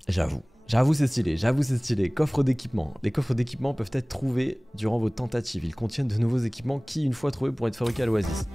J'avoue. J'avoue c'est stylé, j'avoue c'est stylé. Coffre d'équipement. Les coffres d'équipement peuvent être trouvés durant vos tentatives. Ils contiennent de nouveaux équipements qui, une fois trouvés, pourraient être fabriqués à l'Oasis.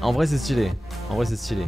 En vrai c'est stylé. En vrai c'est stylé.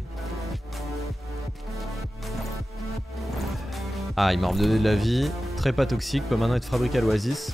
Ah, il m'a redonné de la vie. Très pas toxique, peut maintenant être fabriqué à l'Oasis.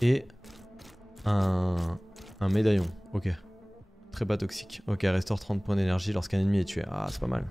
Et un, un médaillon. Ok. Très pas toxique. Ok, restaure 30 points d'énergie lorsqu'un ennemi est tué. Ah, c'est pas mal.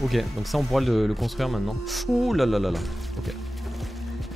Ok, donc ça on pourra le, construire maintenant. Ouh là là là là. Ok.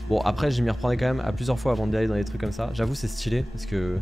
Bon après je m'y reprendrai quand même à plusieurs fois avant d'aller dans des trucs comme ça. J'avoue c'est stylé parce que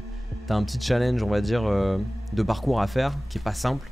t'as un petit challenge on va dire euh, de parcours à faire qui est pas simple.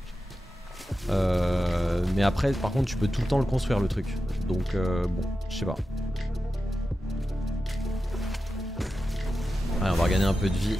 Euh, mais après par contre tu peux tout le temps le construire le truc. Donc euh, bon, je sais pas. Allez on va regagner un peu de vie.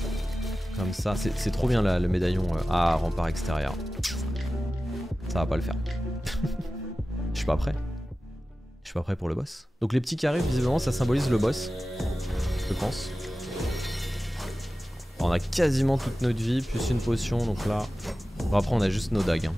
Comme ça, c'est trop bien le médaillon à rempart extérieur. Ça va pas le faire. Je suis pas prêt. Je suis pas prêt pour le boss. Donc les petits carrés, visiblement, ça symbolise le boss. Je pense. On a quasiment toute notre vie, plus une potion, donc là... Bon, après, on a juste nos dagues. Hein.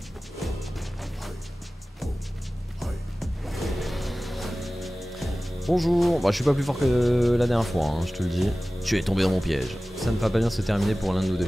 Bonjour, bah je suis pas plus fort que la dernière fois, hein, je te le dis. Tu es tombé dans mon piège. Ça ne va pas bien se terminer pour l'un de nous deux.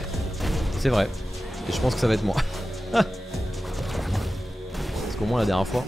C'est vrai. Et je pense que ça va être moi. Parce qu'au moins la dernière fois.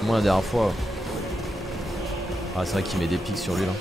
Au moins la dernière fois. Ah c'est vrai qu'il met des pics sur lui là.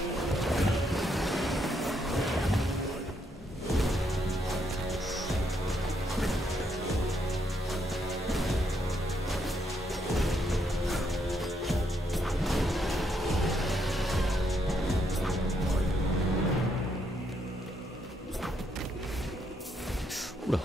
Oula.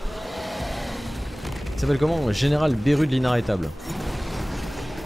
Il s'appelle comment? Général Beru de l'inarrêtable.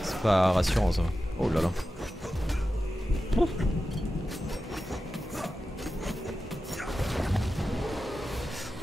C'est pas rassurant ça. Oh là là. Oh.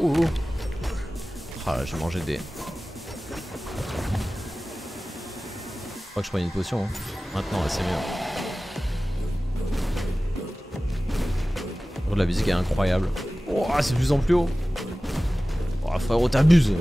Oh. Ah là, j'ai mangé des. Je crois que je prends une potion. Hein. Maintenant, là, c'est mieux. Oh, la musique est incroyable. Oh, c'est de plus en plus haut. Oh, frérot, t'abuses.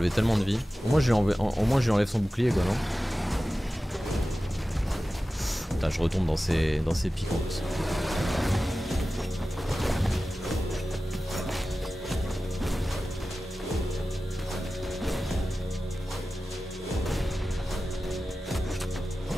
Enlevé tellement de vie. Au moins, je lui enlevé, au moins, enlève son bouclier, quoi, non Putain, je retombe dans ses, dans ses plus.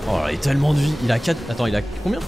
Oh là, il a tellement de vie. Il a 4. Attends, il a combien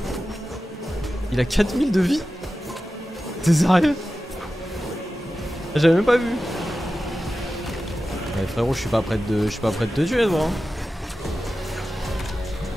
Il a 4000 de vie T'es sérieux J'avais même pas vu. Frérot, je suis pas prêt de, je suis pas prêt de te tuer, toi. Hein.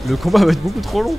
Le combat va être beaucoup trop long.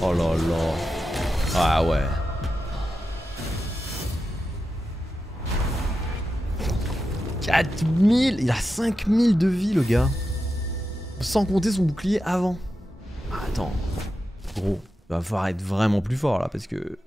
Oh là là. Ah ouais. « 4000 Il a 5000 de vie le gars Sans compter son bouclier avant Attends Gros, il va falloir être vraiment plus fort là parce que...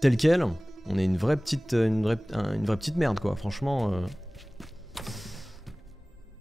Tel quel, on est une vraie petite, vraie, une merde quoi, franchement... Euh...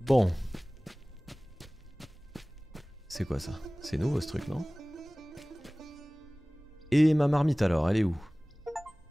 Bon. C'est quoi ça? C'est nouveau ce truc, non? Et ma marmite alors, elle est où?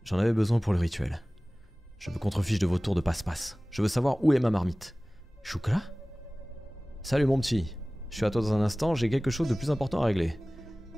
J'en avais besoin pour le rituel. Je me contrefiche de vos tours de passe-passe. Je veux savoir où est ma marmite. Choukla Salut mon petit. Je suis à toi dans un instant, j'ai quelque chose de plus important à régler.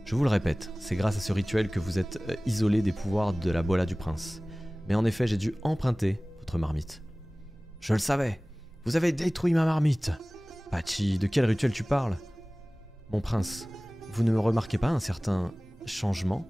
Je vous le répète, c'est grâce à ce rituel que vous êtes euh, isolé des pouvoirs de la bola du prince. Mais en effet, j'ai dû emprunter votre marmite. Je le savais. Vous avez détruit ma marmite. Pachi, de quel rituel tu parles? Mon prince, vous ne me remarquez pas un certain changement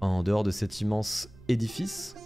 En dehors de cet immense édifice?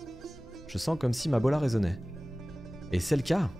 Je sens comme si ma bola résonnait. Et c'est le cas.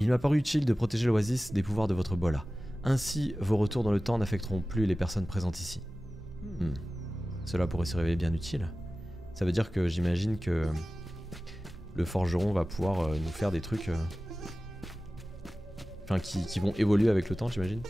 Il m'a paru utile de protéger l'oasis des pouvoirs de votre bola. Ainsi, vos retours dans le temps n'affecteront plus les personnes présentes ici. Hmm. Cela pourrait se révéler bien utile. Ça veut dire que j'imagine que le forgeron va pouvoir euh, nous faire des trucs... Euh, Enfin, qui, vont évoluer avec le temps, j'imagine.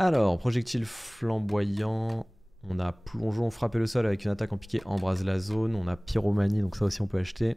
Alors, projectile flamboyant. On a plongeon, frapper le sol avec une attaque en piqué, embrase la zone. On a pyromanie, donc ça aussi on peut acheter.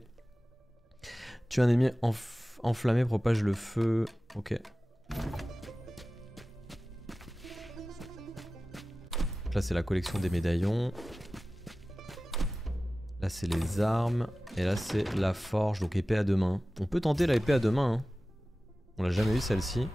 Tu un ennemi enflammé, propage le feu. Ok. Là c'est la collection des médaillons. Là c'est les armes. Et là c'est la forge, donc épée à deux mains. On peut tenter la épée à deux mains. Hein. On l'a jamais eu celle-ci.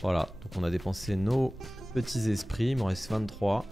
Voilà, donc on a dépensé nos petits esprits, il m'en reste 23.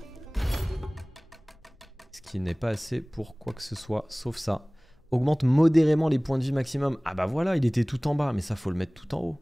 Ce qui n'est pas assez pour quoi que ce soit, sauf ça. Augmente modérément les points de vie maximum. Ah bah voilà, il était tout en bas, mais ça faut le mettre tout en haut.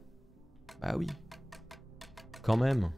Bah oui. Quand même.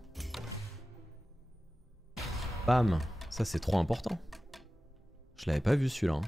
Bam. Ça c'est trop important. Je l'avais pas vu celui-là. Hein.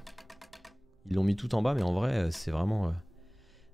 Ils l'ont mis tout en bas, mais en vrai c'est vraiment... Euh,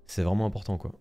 c'est vraiment important quoi.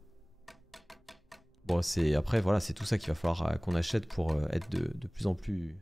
Bon, c'est après voilà, c'est tout ça qu'il va falloir euh, qu'on achète pour euh, être de, plus en plus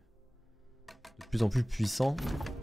de plus en plus puissant.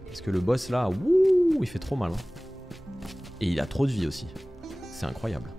Parce que le boss là, wouh, il fait trop mal. Hein. Et il a trop de vie aussi. C'est incroyable.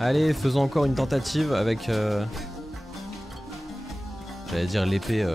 Allez, faisons encore une tentative avec. Euh, j'allais dire l'épée,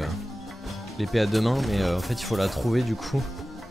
l'épée à deux mains, mais en fait il faut la trouver du coup,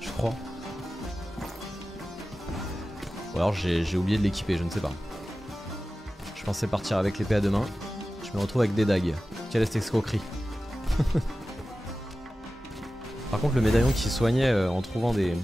je crois. Ou alors j'ai oublié de l'équiper, je ne sais pas. Je pensais partir avec l'épée à deux mains. Je me retrouve avec des dagues. Quelle est escroquerie Par contre, le médaillon qui soignait euh, en trouvant des,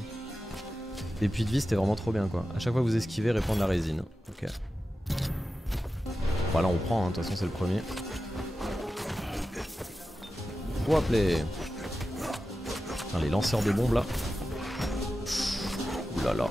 des puits de vie, c'était vraiment trop bien quoi. A chaque fois que vous esquivez, répandre la résine. Ok. Voilà, on prend, hein. de toute façon, c'est le premier. Les lanceurs de bombes là. Ouh là.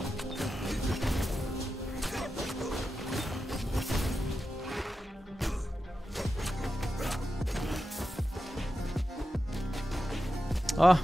Ah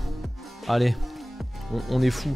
Allez. On, est fou.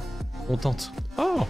On tente. Oh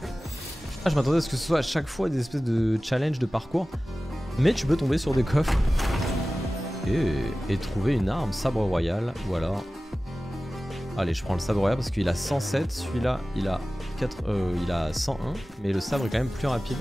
Ah, je m'attendais à ce que ce soit à chaque fois des espèces de challenge de parcours. Mais tu peux tomber sur des coffres. Et, trouver une arme, sabre royal. Ou alors... Allez, je prends le sabre royal parce qu'il a 107. Celui-là, il a 4, euh, il a 101. Mais le sabre est quand même plus rapide.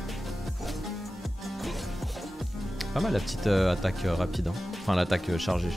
Pas mal la petite euh, attaque euh, rapide. Hein. Enfin, l'attaque chargée.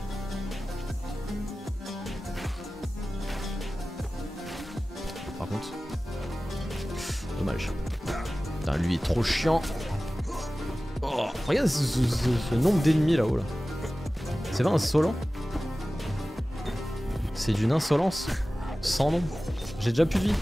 Dommage. Putain, lui est trop chiant. Oh, regarde ce, nombre d'ennemis là-haut là. C'est pas insolent C'est d'une insolence sans nom. J'ai déjà plus de vie.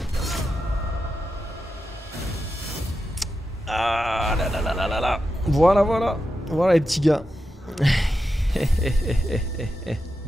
Ah là là là là là là. Voilà, voilà. Voilà les petits gars.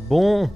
bon.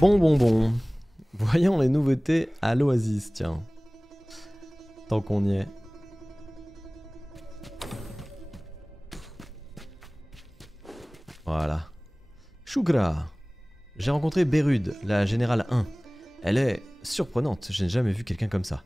Bon, bon, bon. Voyons les nouveautés à l'Oasis, tiens. Tant qu'on y est. Voilà. Shukra. J'ai rencontré Berude, la générale 1. Elle est surprenante, je n'ai jamais vu quelqu'un comme ça.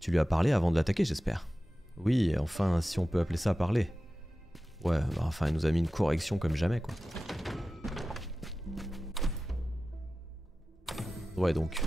Tu lui as parlé avant de l'attaquer, j'espère. Oui, enfin, si on peut appeler ça parler. Ouais, bah, enfin, elle nous a mis une correction comme jamais, quoi. Ouais, donc.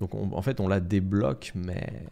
Donc en fait on la débloque mais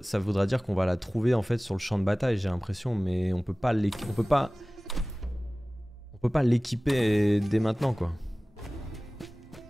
ça voudra, dire qu'on va la trouver en fait sur le champ de bataille j'ai l'impression mais on peut pas peut pas l'équiper dès maintenant quoi.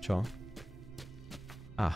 Tu vois? Ah.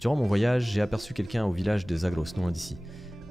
Durant mon voyage, j'ai aperçu quelqu'un au village des Zagros, non d'ici.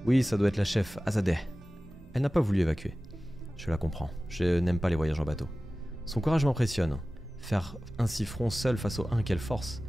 Oui, ça doit être la chef, Azadeh. Elle n'a pas voulu évacuer. Je la comprends, je n'aime pas les voyages en bateau. Son courage m'impressionne. Faire ainsi front seul face aux 1 quelle force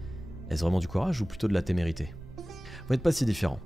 Est-ce vraiment du courage ou plutôt de la témérité? Vous n'êtes pas si différents.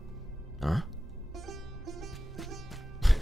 Hein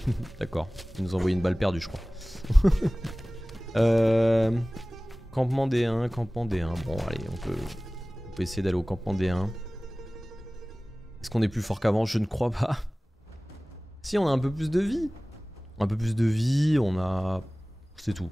D'accord. Il nous a envoyé une balle perdue, je crois. euh... Campement D1, campement D1. Bon, allez, on peut, on peut essayer d'aller au campement D1. Est-ce qu'on est plus fort qu'avant? Je ne crois pas. Si, on a un peu plus de vie. Un peu plus de vie, on a... C'est tout.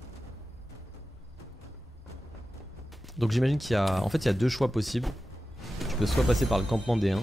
Donc j'imagine qu'il y a... En fait, il y a deux choix possibles. Tu peux soit passer par le campement D1,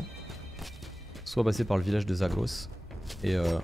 soit passer par le village de Zagros. Et euh...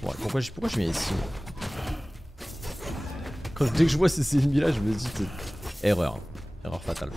Pourquoi, je, pourquoi je ici Quand, Dès que je vois ces ennemis-là, je me dis... Erreur. Erreur fatale.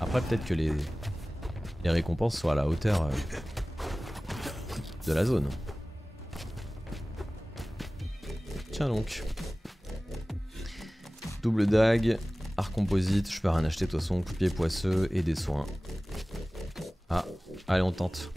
Après, peut-être que les... les récompenses soient à la hauteur euh, de la zone. Tiens donc. Double dague, art composite, je peux rien acheter de toute façon, coup de pied poisseux et des soins. Ah, allez on tente.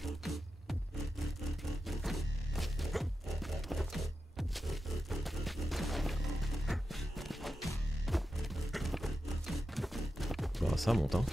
Bah ça monte hein.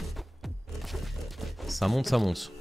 Ça monte, ça monte.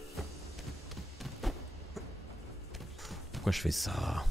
Pourquoi je fais ça?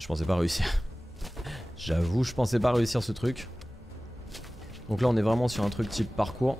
Je pensais pas réussir. J'avoue, je pensais pas réussir ce truc. Donc là, on est vraiment sur un truc type parcours.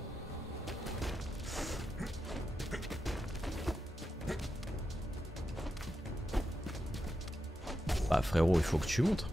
Il faut que tu montes.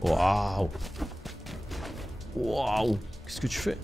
Waouh Waouh Qu'est-ce que tu fais?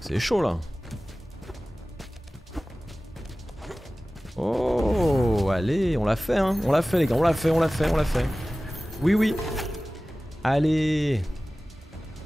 C'est chaud là. Oh, allez, on l'a fait, hein. On l'a fait, les gars. On l'a fait, on l'a fait, on l'a fait. Oui, oui. Allez.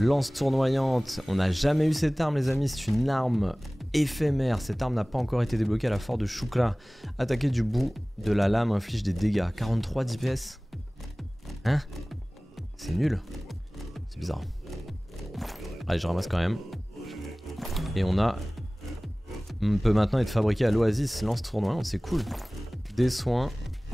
Lance tournoyante. On n'a jamais eu cette arme, les amis. C'est une arme éphémère. Cette arme n'a pas encore été débloquée à la force de Shukra. Attaquer du bout de la lame inflige des dégâts. 43 d'IPS. Hein? C'est nul. C'est bizarre. Allez, je ramasse quand même. Et on a... On peut maintenant être fabriqué à l'Oasis lance tournoyant, c'est cool. Des soins.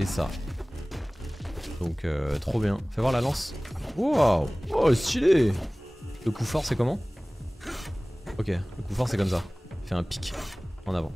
Et ça. Donc euh, trop bien. Fais voir la lance. Wow Oh stylé Le coup fort c'est comment? Ok, le coup fort c'est comme ça. Il fait un pic en avant.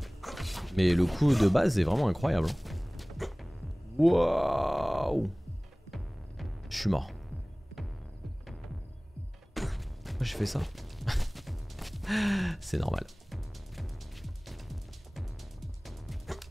Mais le coup de base est vraiment incroyable. Waouh Je suis mort. Pourquoi j'ai fait ça? C'est normal.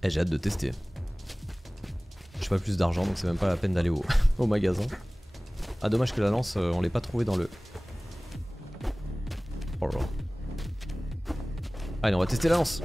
Eh, j'ai hâte de tester. J'ai pas plus d'argent donc c'est même pas la peine d'aller au, au, magasin. Ah dommage que la lance euh, on l'ait pas trouvé dans le... Allez on va tester la lance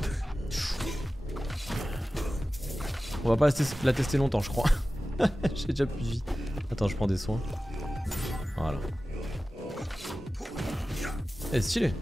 On va pas la tester longtemps je crois. j'ai déjà plus de vie. Attends je prends des soins. Voilà. Eh stylé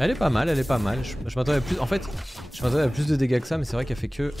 Elle est pas mal, elle est pas mal. Je, m'attendais à plus. En fait, je m'attendais à plus de dégâts que ça, mais c'est vrai qu'elle fait que.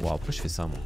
Wow, pourquoi je fais ça moi?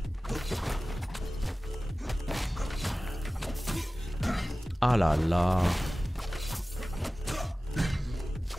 Ah là là.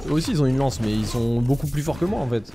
Eux aussi ils ont une lance, mais ils sont beaucoup plus forts que moi en fait.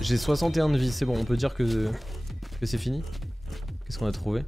J'ai 61 de vie, c'est bon, on peut dire que, c'est fini. Qu'est-ce qu'on a trouvé?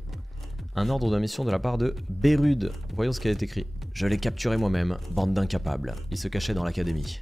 Un ordre de mission de la part de Bérud. Voyons ce qui a été écrit. Je l'ai capturé moi-même, bande d'incapables. Il se cachait dans l'académie.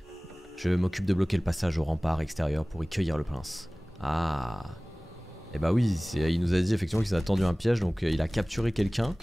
Je m'occupe de bloquer le passage au rempart extérieur pour y cueillir le prince. Ah. Eh bah oui, il nous a dit effectivement qu'il a tendu un piège, donc euh, il a capturé quelqu'un.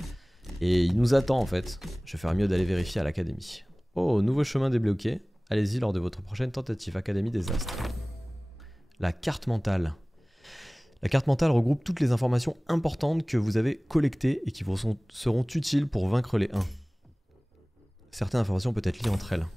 Et il nous attend en fait. Je ferais mieux d'aller vérifier à l'académie. Oh, nouveau chemin débloqué. Allez-y lors de votre prochaine tentative Académie des Astres. La carte mentale. La carte mentale regroupe toutes les informations importantes que vous avez collectées et qui vous seront utiles pour vaincre les 1. Certaines informations peuvent être liées entre elles.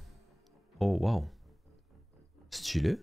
Oh waouh. Stylé.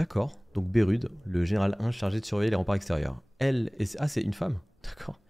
D'accord. Donc Bérud, le général 1 chargé de surveiller les remparts extérieurs. Elle et... Ah c'est une femme. D'accord.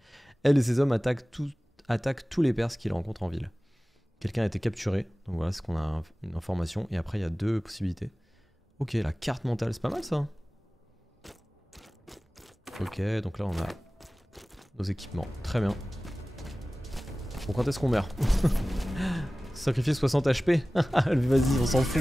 Elle et ses hommes attaquent, tous les Perses qu'ils rencontrent en ville. Quelqu'un a été capturé. Donc voilà, c'est qu'on a une information. Et après, il y a deux possibilités. Ok, la carte mentale, c'est pas mal ça. Ok, donc là on a nos équipements. Très bien. Bon, quand est-ce qu'on meurt? Sacrifier 60 HP Vas-y, on s'en fout.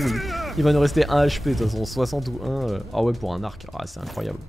Il, va nous rester 1 HP de toute façon. 60 ou 1. Euh. Ah ouais, pour un arc. Ah, c'est incroyable.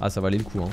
Ah, ça valait le coup, hein.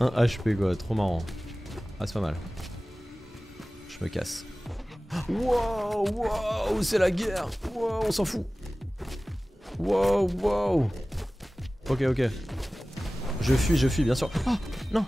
un HP quoi, trop marrant. Ah c'est pas mal. Je me casse. Wow, wow, c'est la guerre. Wow, on s'en fout. Wow, wow. Ok, ok. Je fuis, je fuis, bien sûr. Oh, non.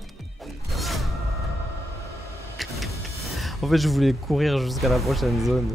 En fait, je voulais courir jusqu'à la prochaine zone.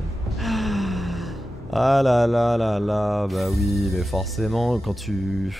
Ah là là là là, bah oui, mais forcément, quand tu,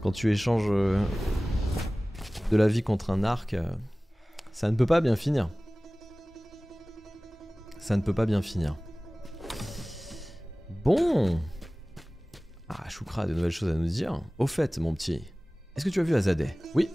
quand tu échanges euh, de la vie contre un arc, euh, ça ne peut pas bien finir. Ça ne peut pas bien finir. Bon, ah, Choukra a de nouvelles choses à nous dire. Au fait, mon petit, est-ce que tu as vu Azadeh? Oui.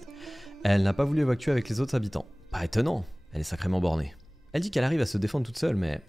Elle n'a pas voulu évacuer avec les autres habitants. Pas étonnant, elle est sacrément bornée. Elle dit qu'elle arrive à se défendre toute seule, mais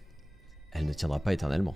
elle ne tiendra pas éternellement.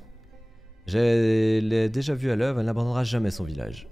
Je l'ai déjà vue à l'œuvre, elle n'abandonnera jamais son village.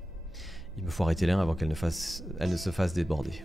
Il me faut arrêter l'un avant qu'elle ne, fasse... elle ne se fasse déborder.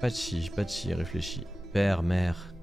Pachi, Pachi, réfléchis. Père, mère.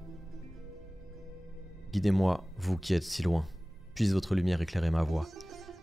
Guidez-moi, vous qui êtes si loin. Puisse votre lumière éclairer ma voie.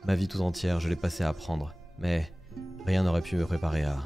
Ma vie tout entière, je l'ai passée à apprendre. Mais rien n'aurait pu me préparer à...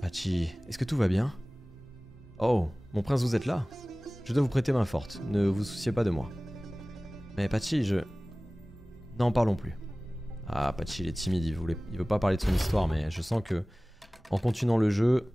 Pachi, est-ce que tout va bien? Oh, mon prince, vous êtes là? Je dois vous prêter main forte, ne vous souciez pas de moi. Mais Pachi, je... N'en parlons plus. Ah, Pachi, il est timide, il, voulait... il veut pas parler de son histoire, mais je sens que, en continuant le jeu,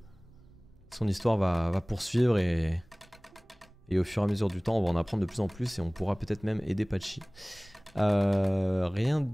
son histoire va, va poursuivre et et au fur et à mesure du temps, on va en apprendre de plus en plus et on pourra peut-être même aider Pachi. Euh, rien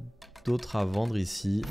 d'autre à vendre ici.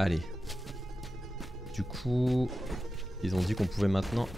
Allez. Du coup, ils ont dit qu'on pouvait maintenant...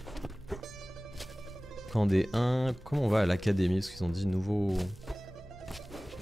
Camp des 1... Comment on va à l'académie? Parce qu'ils ont dit nouveau...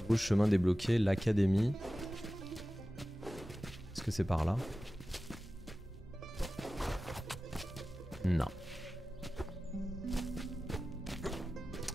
Nouveau chemin débloqué, l'académie. Est-ce que c'est par là? Non.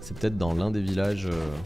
C'est peut-être dans l'un des villages... Euh,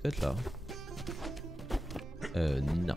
peut-être là. Euh, non.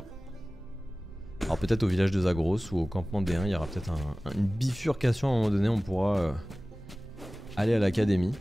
Peut-être au village de Zagros ou au campement D1, il y aura peut-être une bifurcation à un moment donné, on pourra euh, aller à l'académie.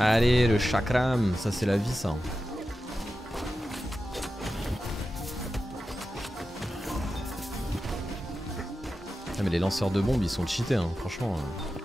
Allez, le chakram, ça c'est la vie ça. Ah mais les lanceurs de bombes ils sont cheatés hein, franchement. Euh.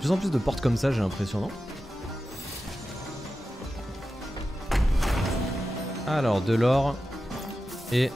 De plus en plus de portes comme ça, j'ai l'impression, non Alors, de l'or et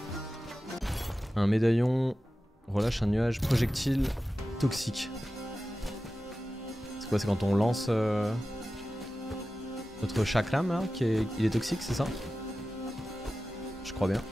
un médaillon relâche un nuage projectile toxique. C'est quoi C'est quand on lance euh, notre chakram là, qui est, il est toxique, c'est ça? Je crois bien.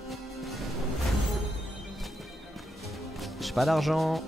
J'ai pas d'argent.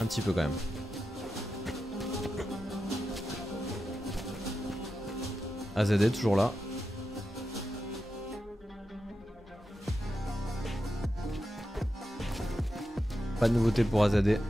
Un petit peu quand même. AZD toujours là. Pas de nouveauté pour AZD.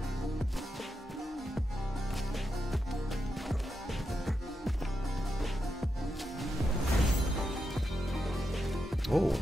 Oh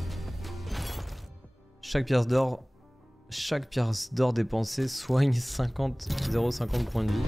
Chaque pièce d'or chaque pièce d'or dépensée soigne 50 0,50 points de vie.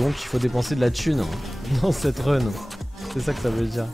Donc il faut dépenser de la thune dans cette run. C'est ça que ça veut dire.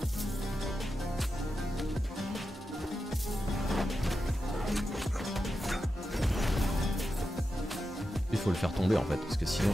Il faut le faire tomber en fait, parce que sinon,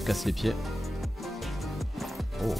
on casse les pieds. Oh.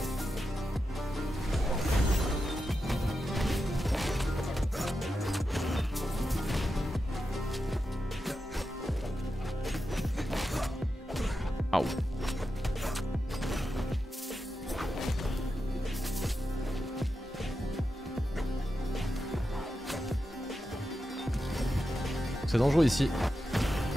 Dangereux ici.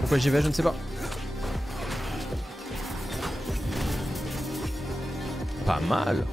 Pourquoi j'y vais, je ne sais pas. Pas mal.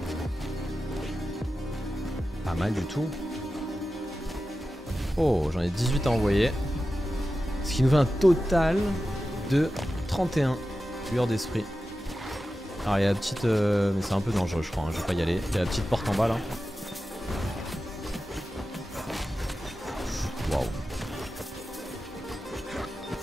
Pas mal du tout. Oh, j'en ai 18 à envoyer. Ce qui nous fait un total de 31 lueurs d'esprit. Alors il y a la petite... Euh, mais c'est un peu dangereux je crois, hein, je vais pas y aller. Il y a la petite porte en bas là.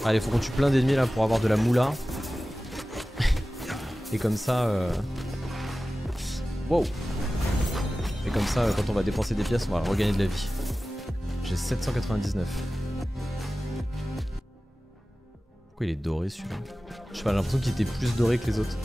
Allez, faut qu'on tue plein d'ennemis là pour avoir de la moula. Et comme ça... Euh... Wow Et comme ça, quand on va dépenser des pièces, on va regagner de la vie. J'ai 799. Pourquoi il est doré celui-là Je sais pas, l'impression qu'il était plus doré que les autres.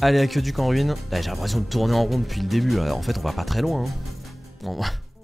Allez, aqueduc en ruine. J'ai l'impression de tourner en rond depuis le début. En fait, on va pas très loin. Hein.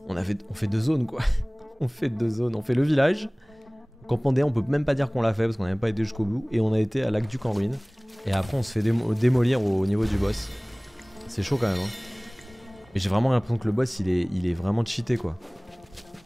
On fait deux zones, quoi. On fait deux zones. On fait le village. Campandé, on peut même pas dire qu'on l'a fait parce qu'on n'a même pas été jusqu'au bout. Et on a été à Lac Duc en ruine. Et après, on se fait démolir au niveau du boss. C'est chaud quand même. Hein. Mais j'ai vraiment l'impression que le boss, il est, il est vraiment cheaté quoi.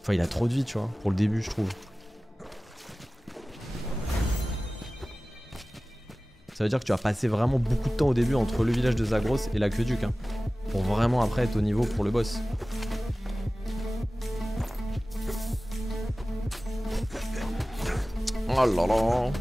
Enfin, il a trop de vie, tu vois, pour le début, je trouve. Ça veut dire que tu vas passer vraiment beaucoup de temps au début entre le village de Zagros et l'aqueduc. Hein, pour vraiment après être au niveau pour le boss. Oh là là.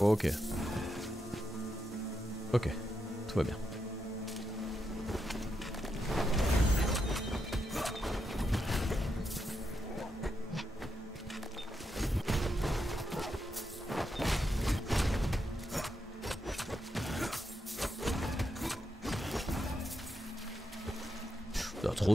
Ok. Ok, tout va bien.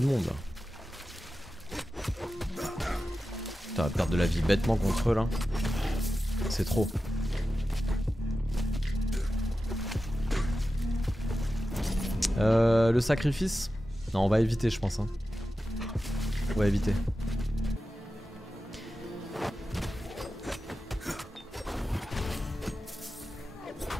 De monde là. Putain, de la vie bêtement contre eux là. C'est trop. Euh, le sacrifice? Non, on va éviter, je pense. Hein. On va éviter.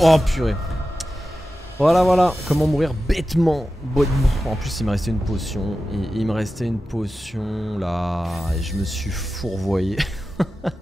Oh purée Voilà, voilà. Comment mourir bêtement. En plus, il me restait une potion. Il, me restait une potion là. Et je me suis fourvoyé.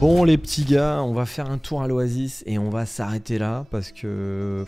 bon, les petits gars, on va faire un tour à l'oasis et on va s'arrêter là parce que.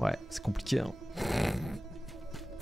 Ouais, c'est compliqué. Hein.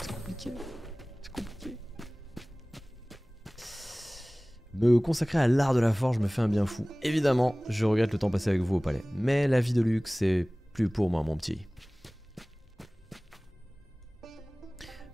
C'est compliqué. Me consacrer à l'art de la forge me fait un bien fou. Évidemment, je regrette le temps passé avec vous au palais. Mais la vie de luxe, c'est plus pour moi, mon petit.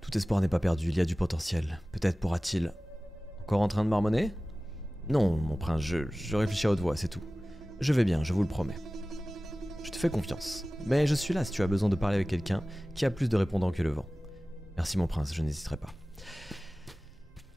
Tout espoir n'est pas perdu, il y a du potentiel. Peut-être pourra-t-il... Encore en train de marmonner? Non, mon prince, je, je réfléchis à haute voix, c'est tout. Je vais bien, je vous le promets. Je te fais confiance. Mais je suis là si tu as besoin de parler avec quelqu'un qui a plus de répondants que le vent. Merci mon prince, je n'hésiterai pas.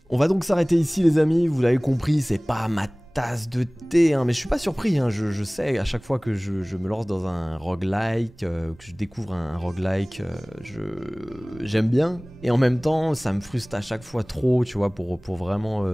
On va donc s'arrêter ici les amis, vous l'avez compris, c'est pas ma tasse de thé, hein, mais je suis pas surpris, hein, je, sais à chaque fois que je, me lance dans un roguelike, euh, que je découvre un, roguelike, euh, j'aime bien, et en même temps ça me frustre à chaque fois trop, tu vois, pour, pour vraiment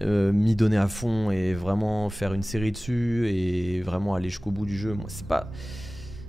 euh, m'y donner à fond et vraiment faire une série dessus et vraiment aller jusqu'au bout du jeu. Moi c'est pas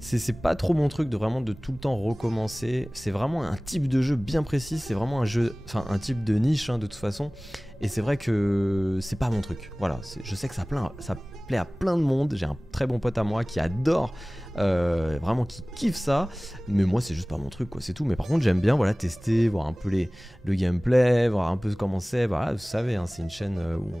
c'est pas trop mon truc de vraiment de tout le temps recommencer. C'est vraiment un type de jeu bien précis, c'est vraiment un jeu, enfin un type de niche hein, de toute façon. Et c'est vrai que c'est pas mon truc. Voilà, je sais que ça, plein, ça à plein de monde. J'ai un très bon pote à moi qui adore, euh, vraiment qui kiffe ça. Mais moi, c'est juste pas mon truc, quoi. C'est tout. Mais par contre, j'aime bien, voilà, tester, voir un peu les, le gameplay, voir un peu comment c'est. Voilà, vous savez, hein, c'est une chaîne euh, où on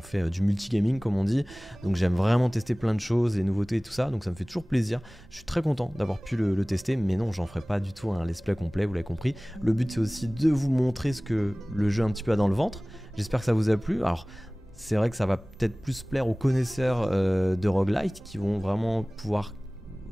fait euh, du multigaming, comme on dit. Donc j'aime vraiment tester plein de choses, les nouveautés et tout ça. Donc ça me fait toujours plaisir. Je suis très content d'avoir pu le, tester. Mais non, j'en ferai pas du tout un let's play complet, vous l'avez compris. Le but, c'est aussi de vous montrer ce que le jeu un petit peu a dans le ventre. J'espère que ça vous a plu. Alors, c'est vrai que ça va peut-être plus plaire aux connaisseurs euh, de roguelite qui vont vraiment pouvoir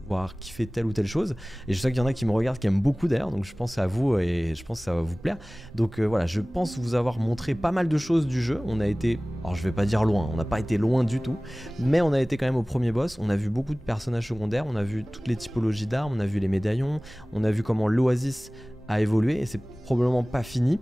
voir kiffer telle ou telle chose. Et je sais qu'il y en a qui me regardent, qui aiment beaucoup d'ailleurs, donc je pense à vous et je pense que ça va vous plaire. Donc euh, voilà, je pense vous avoir montré pas mal de choses du jeu. On a été, alors je vais pas dire loin, on n'a pas été loin du tout, mais on a été quand même au premier boss. On a vu beaucoup de personnages secondaires, on a vu toutes les typologies d'armes, on a vu les médaillons, on a vu comment l'Oasis a évolué et c'est probablement pas fini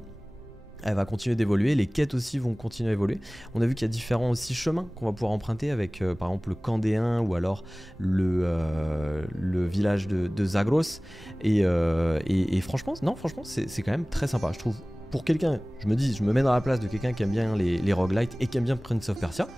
elle va continuer d'évoluer, les quêtes aussi vont continuer à évoluer. On a vu qu'il y a différents aussi chemins qu'on va pouvoir emprunter avec euh, par exemple le Candéen ou alors le, euh, village de, Zagros. Euh, et, franchement, non, franchement, c'est quand même très sympa, je trouve. Pour quelqu'un, je me dis, je me mets dans la place de quelqu'un qui aime bien les, les roguelites et qui aime bien Prince of Persia,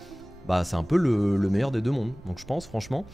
bah c'est un peu le, meilleur des deux mondes. Donc je pense, franchement,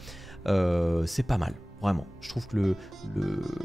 c'est pas mal, vraiment. Je trouve que le,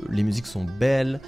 les musiques sont belles,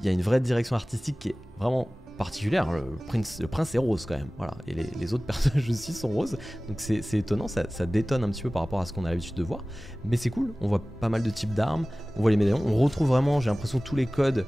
il y a une vraie direction artistique qui est vraiment particulière. Le prince, le prince est rose quand même, voilà. Et les, autres personnages aussi sont roses. Donc c'est étonnant, ça, détonne un petit peu par rapport à ce qu'on a l'habitude de voir. Mais c'est cool, on voit pas mal de types d'armes, on voit les médaillons, on retrouve vraiment, j'ai l'impression, tous les codes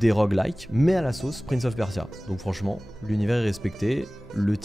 des roguelikes, mais à la sauce Prince of Persia. Donc franchement, l'univers est respecté, le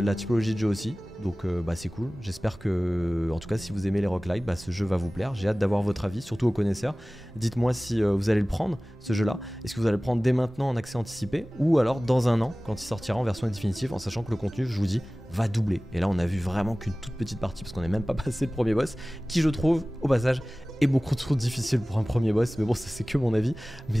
la typologie de jeu aussi, donc euh, bah, c'est cool. J'espère que, en tout cas, si vous aimez les roguelikes, bah, ce jeu va vous plaire. J'ai hâte d'avoir votre avis, surtout aux connaisseurs. Dites-moi si euh, vous allez le prendre, ce jeu-là. Est-ce que vous allez le prendre dès maintenant en accès anticipé, ou alors dans un an, quand il sortira en version définitive, en sachant que le contenu, je vous dis, va doubler. Et là, on a vu vraiment qu'une toute petite partie, parce qu'on n'est même pas passé le premier boss, qui je trouve, au passage, beaucoup trop difficile pour un premier boss. Mais bon, ça c'est que mon avis. Mais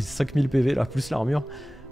5000 PV là, plus l'armure,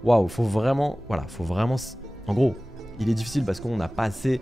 waouh, faut vraiment, voilà, faut vraiment, en gros, il est difficile parce qu'on n'a pas assez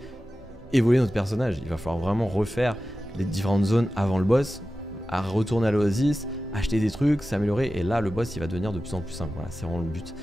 évolué notre personnage. Il va falloir vraiment refaire les différentes zones avant le boss, à retourner à l'Oasis, acheter des trucs, s'améliorer, et là le boss il va devenir de plus en plus simple. Voilà, c'est vraiment le but.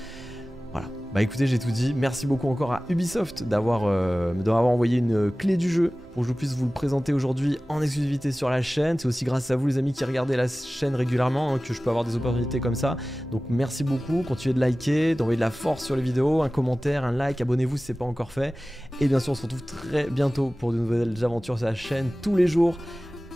Voilà. Bah écoutez, j'ai tout dit. Merci beaucoup encore à Ubisoft d'avoir euh, envoyé une clé du jeu pour que je puisse vous le présenter aujourd'hui en exclusivité sur la chaîne. C'est aussi grâce à vous les amis qui regardez la chaîne régulièrement hein, que je peux avoir des opportunités comme ça. Donc merci beaucoup. Continuez de liker, d'envoyer de la force sur les vidéos, un commentaire, un like, abonnez-vous si ce n'est pas encore fait. Et bien sûr, on se retrouve très bientôt pour de nouvelles aventures sur la chaîne tous les jours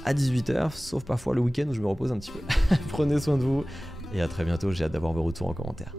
à 18h, sauf parfois le week-end où je me repose un petit peu. Prenez soin de vous et à très bientôt. J'ai hâte d'avoir vos retours en commentaire.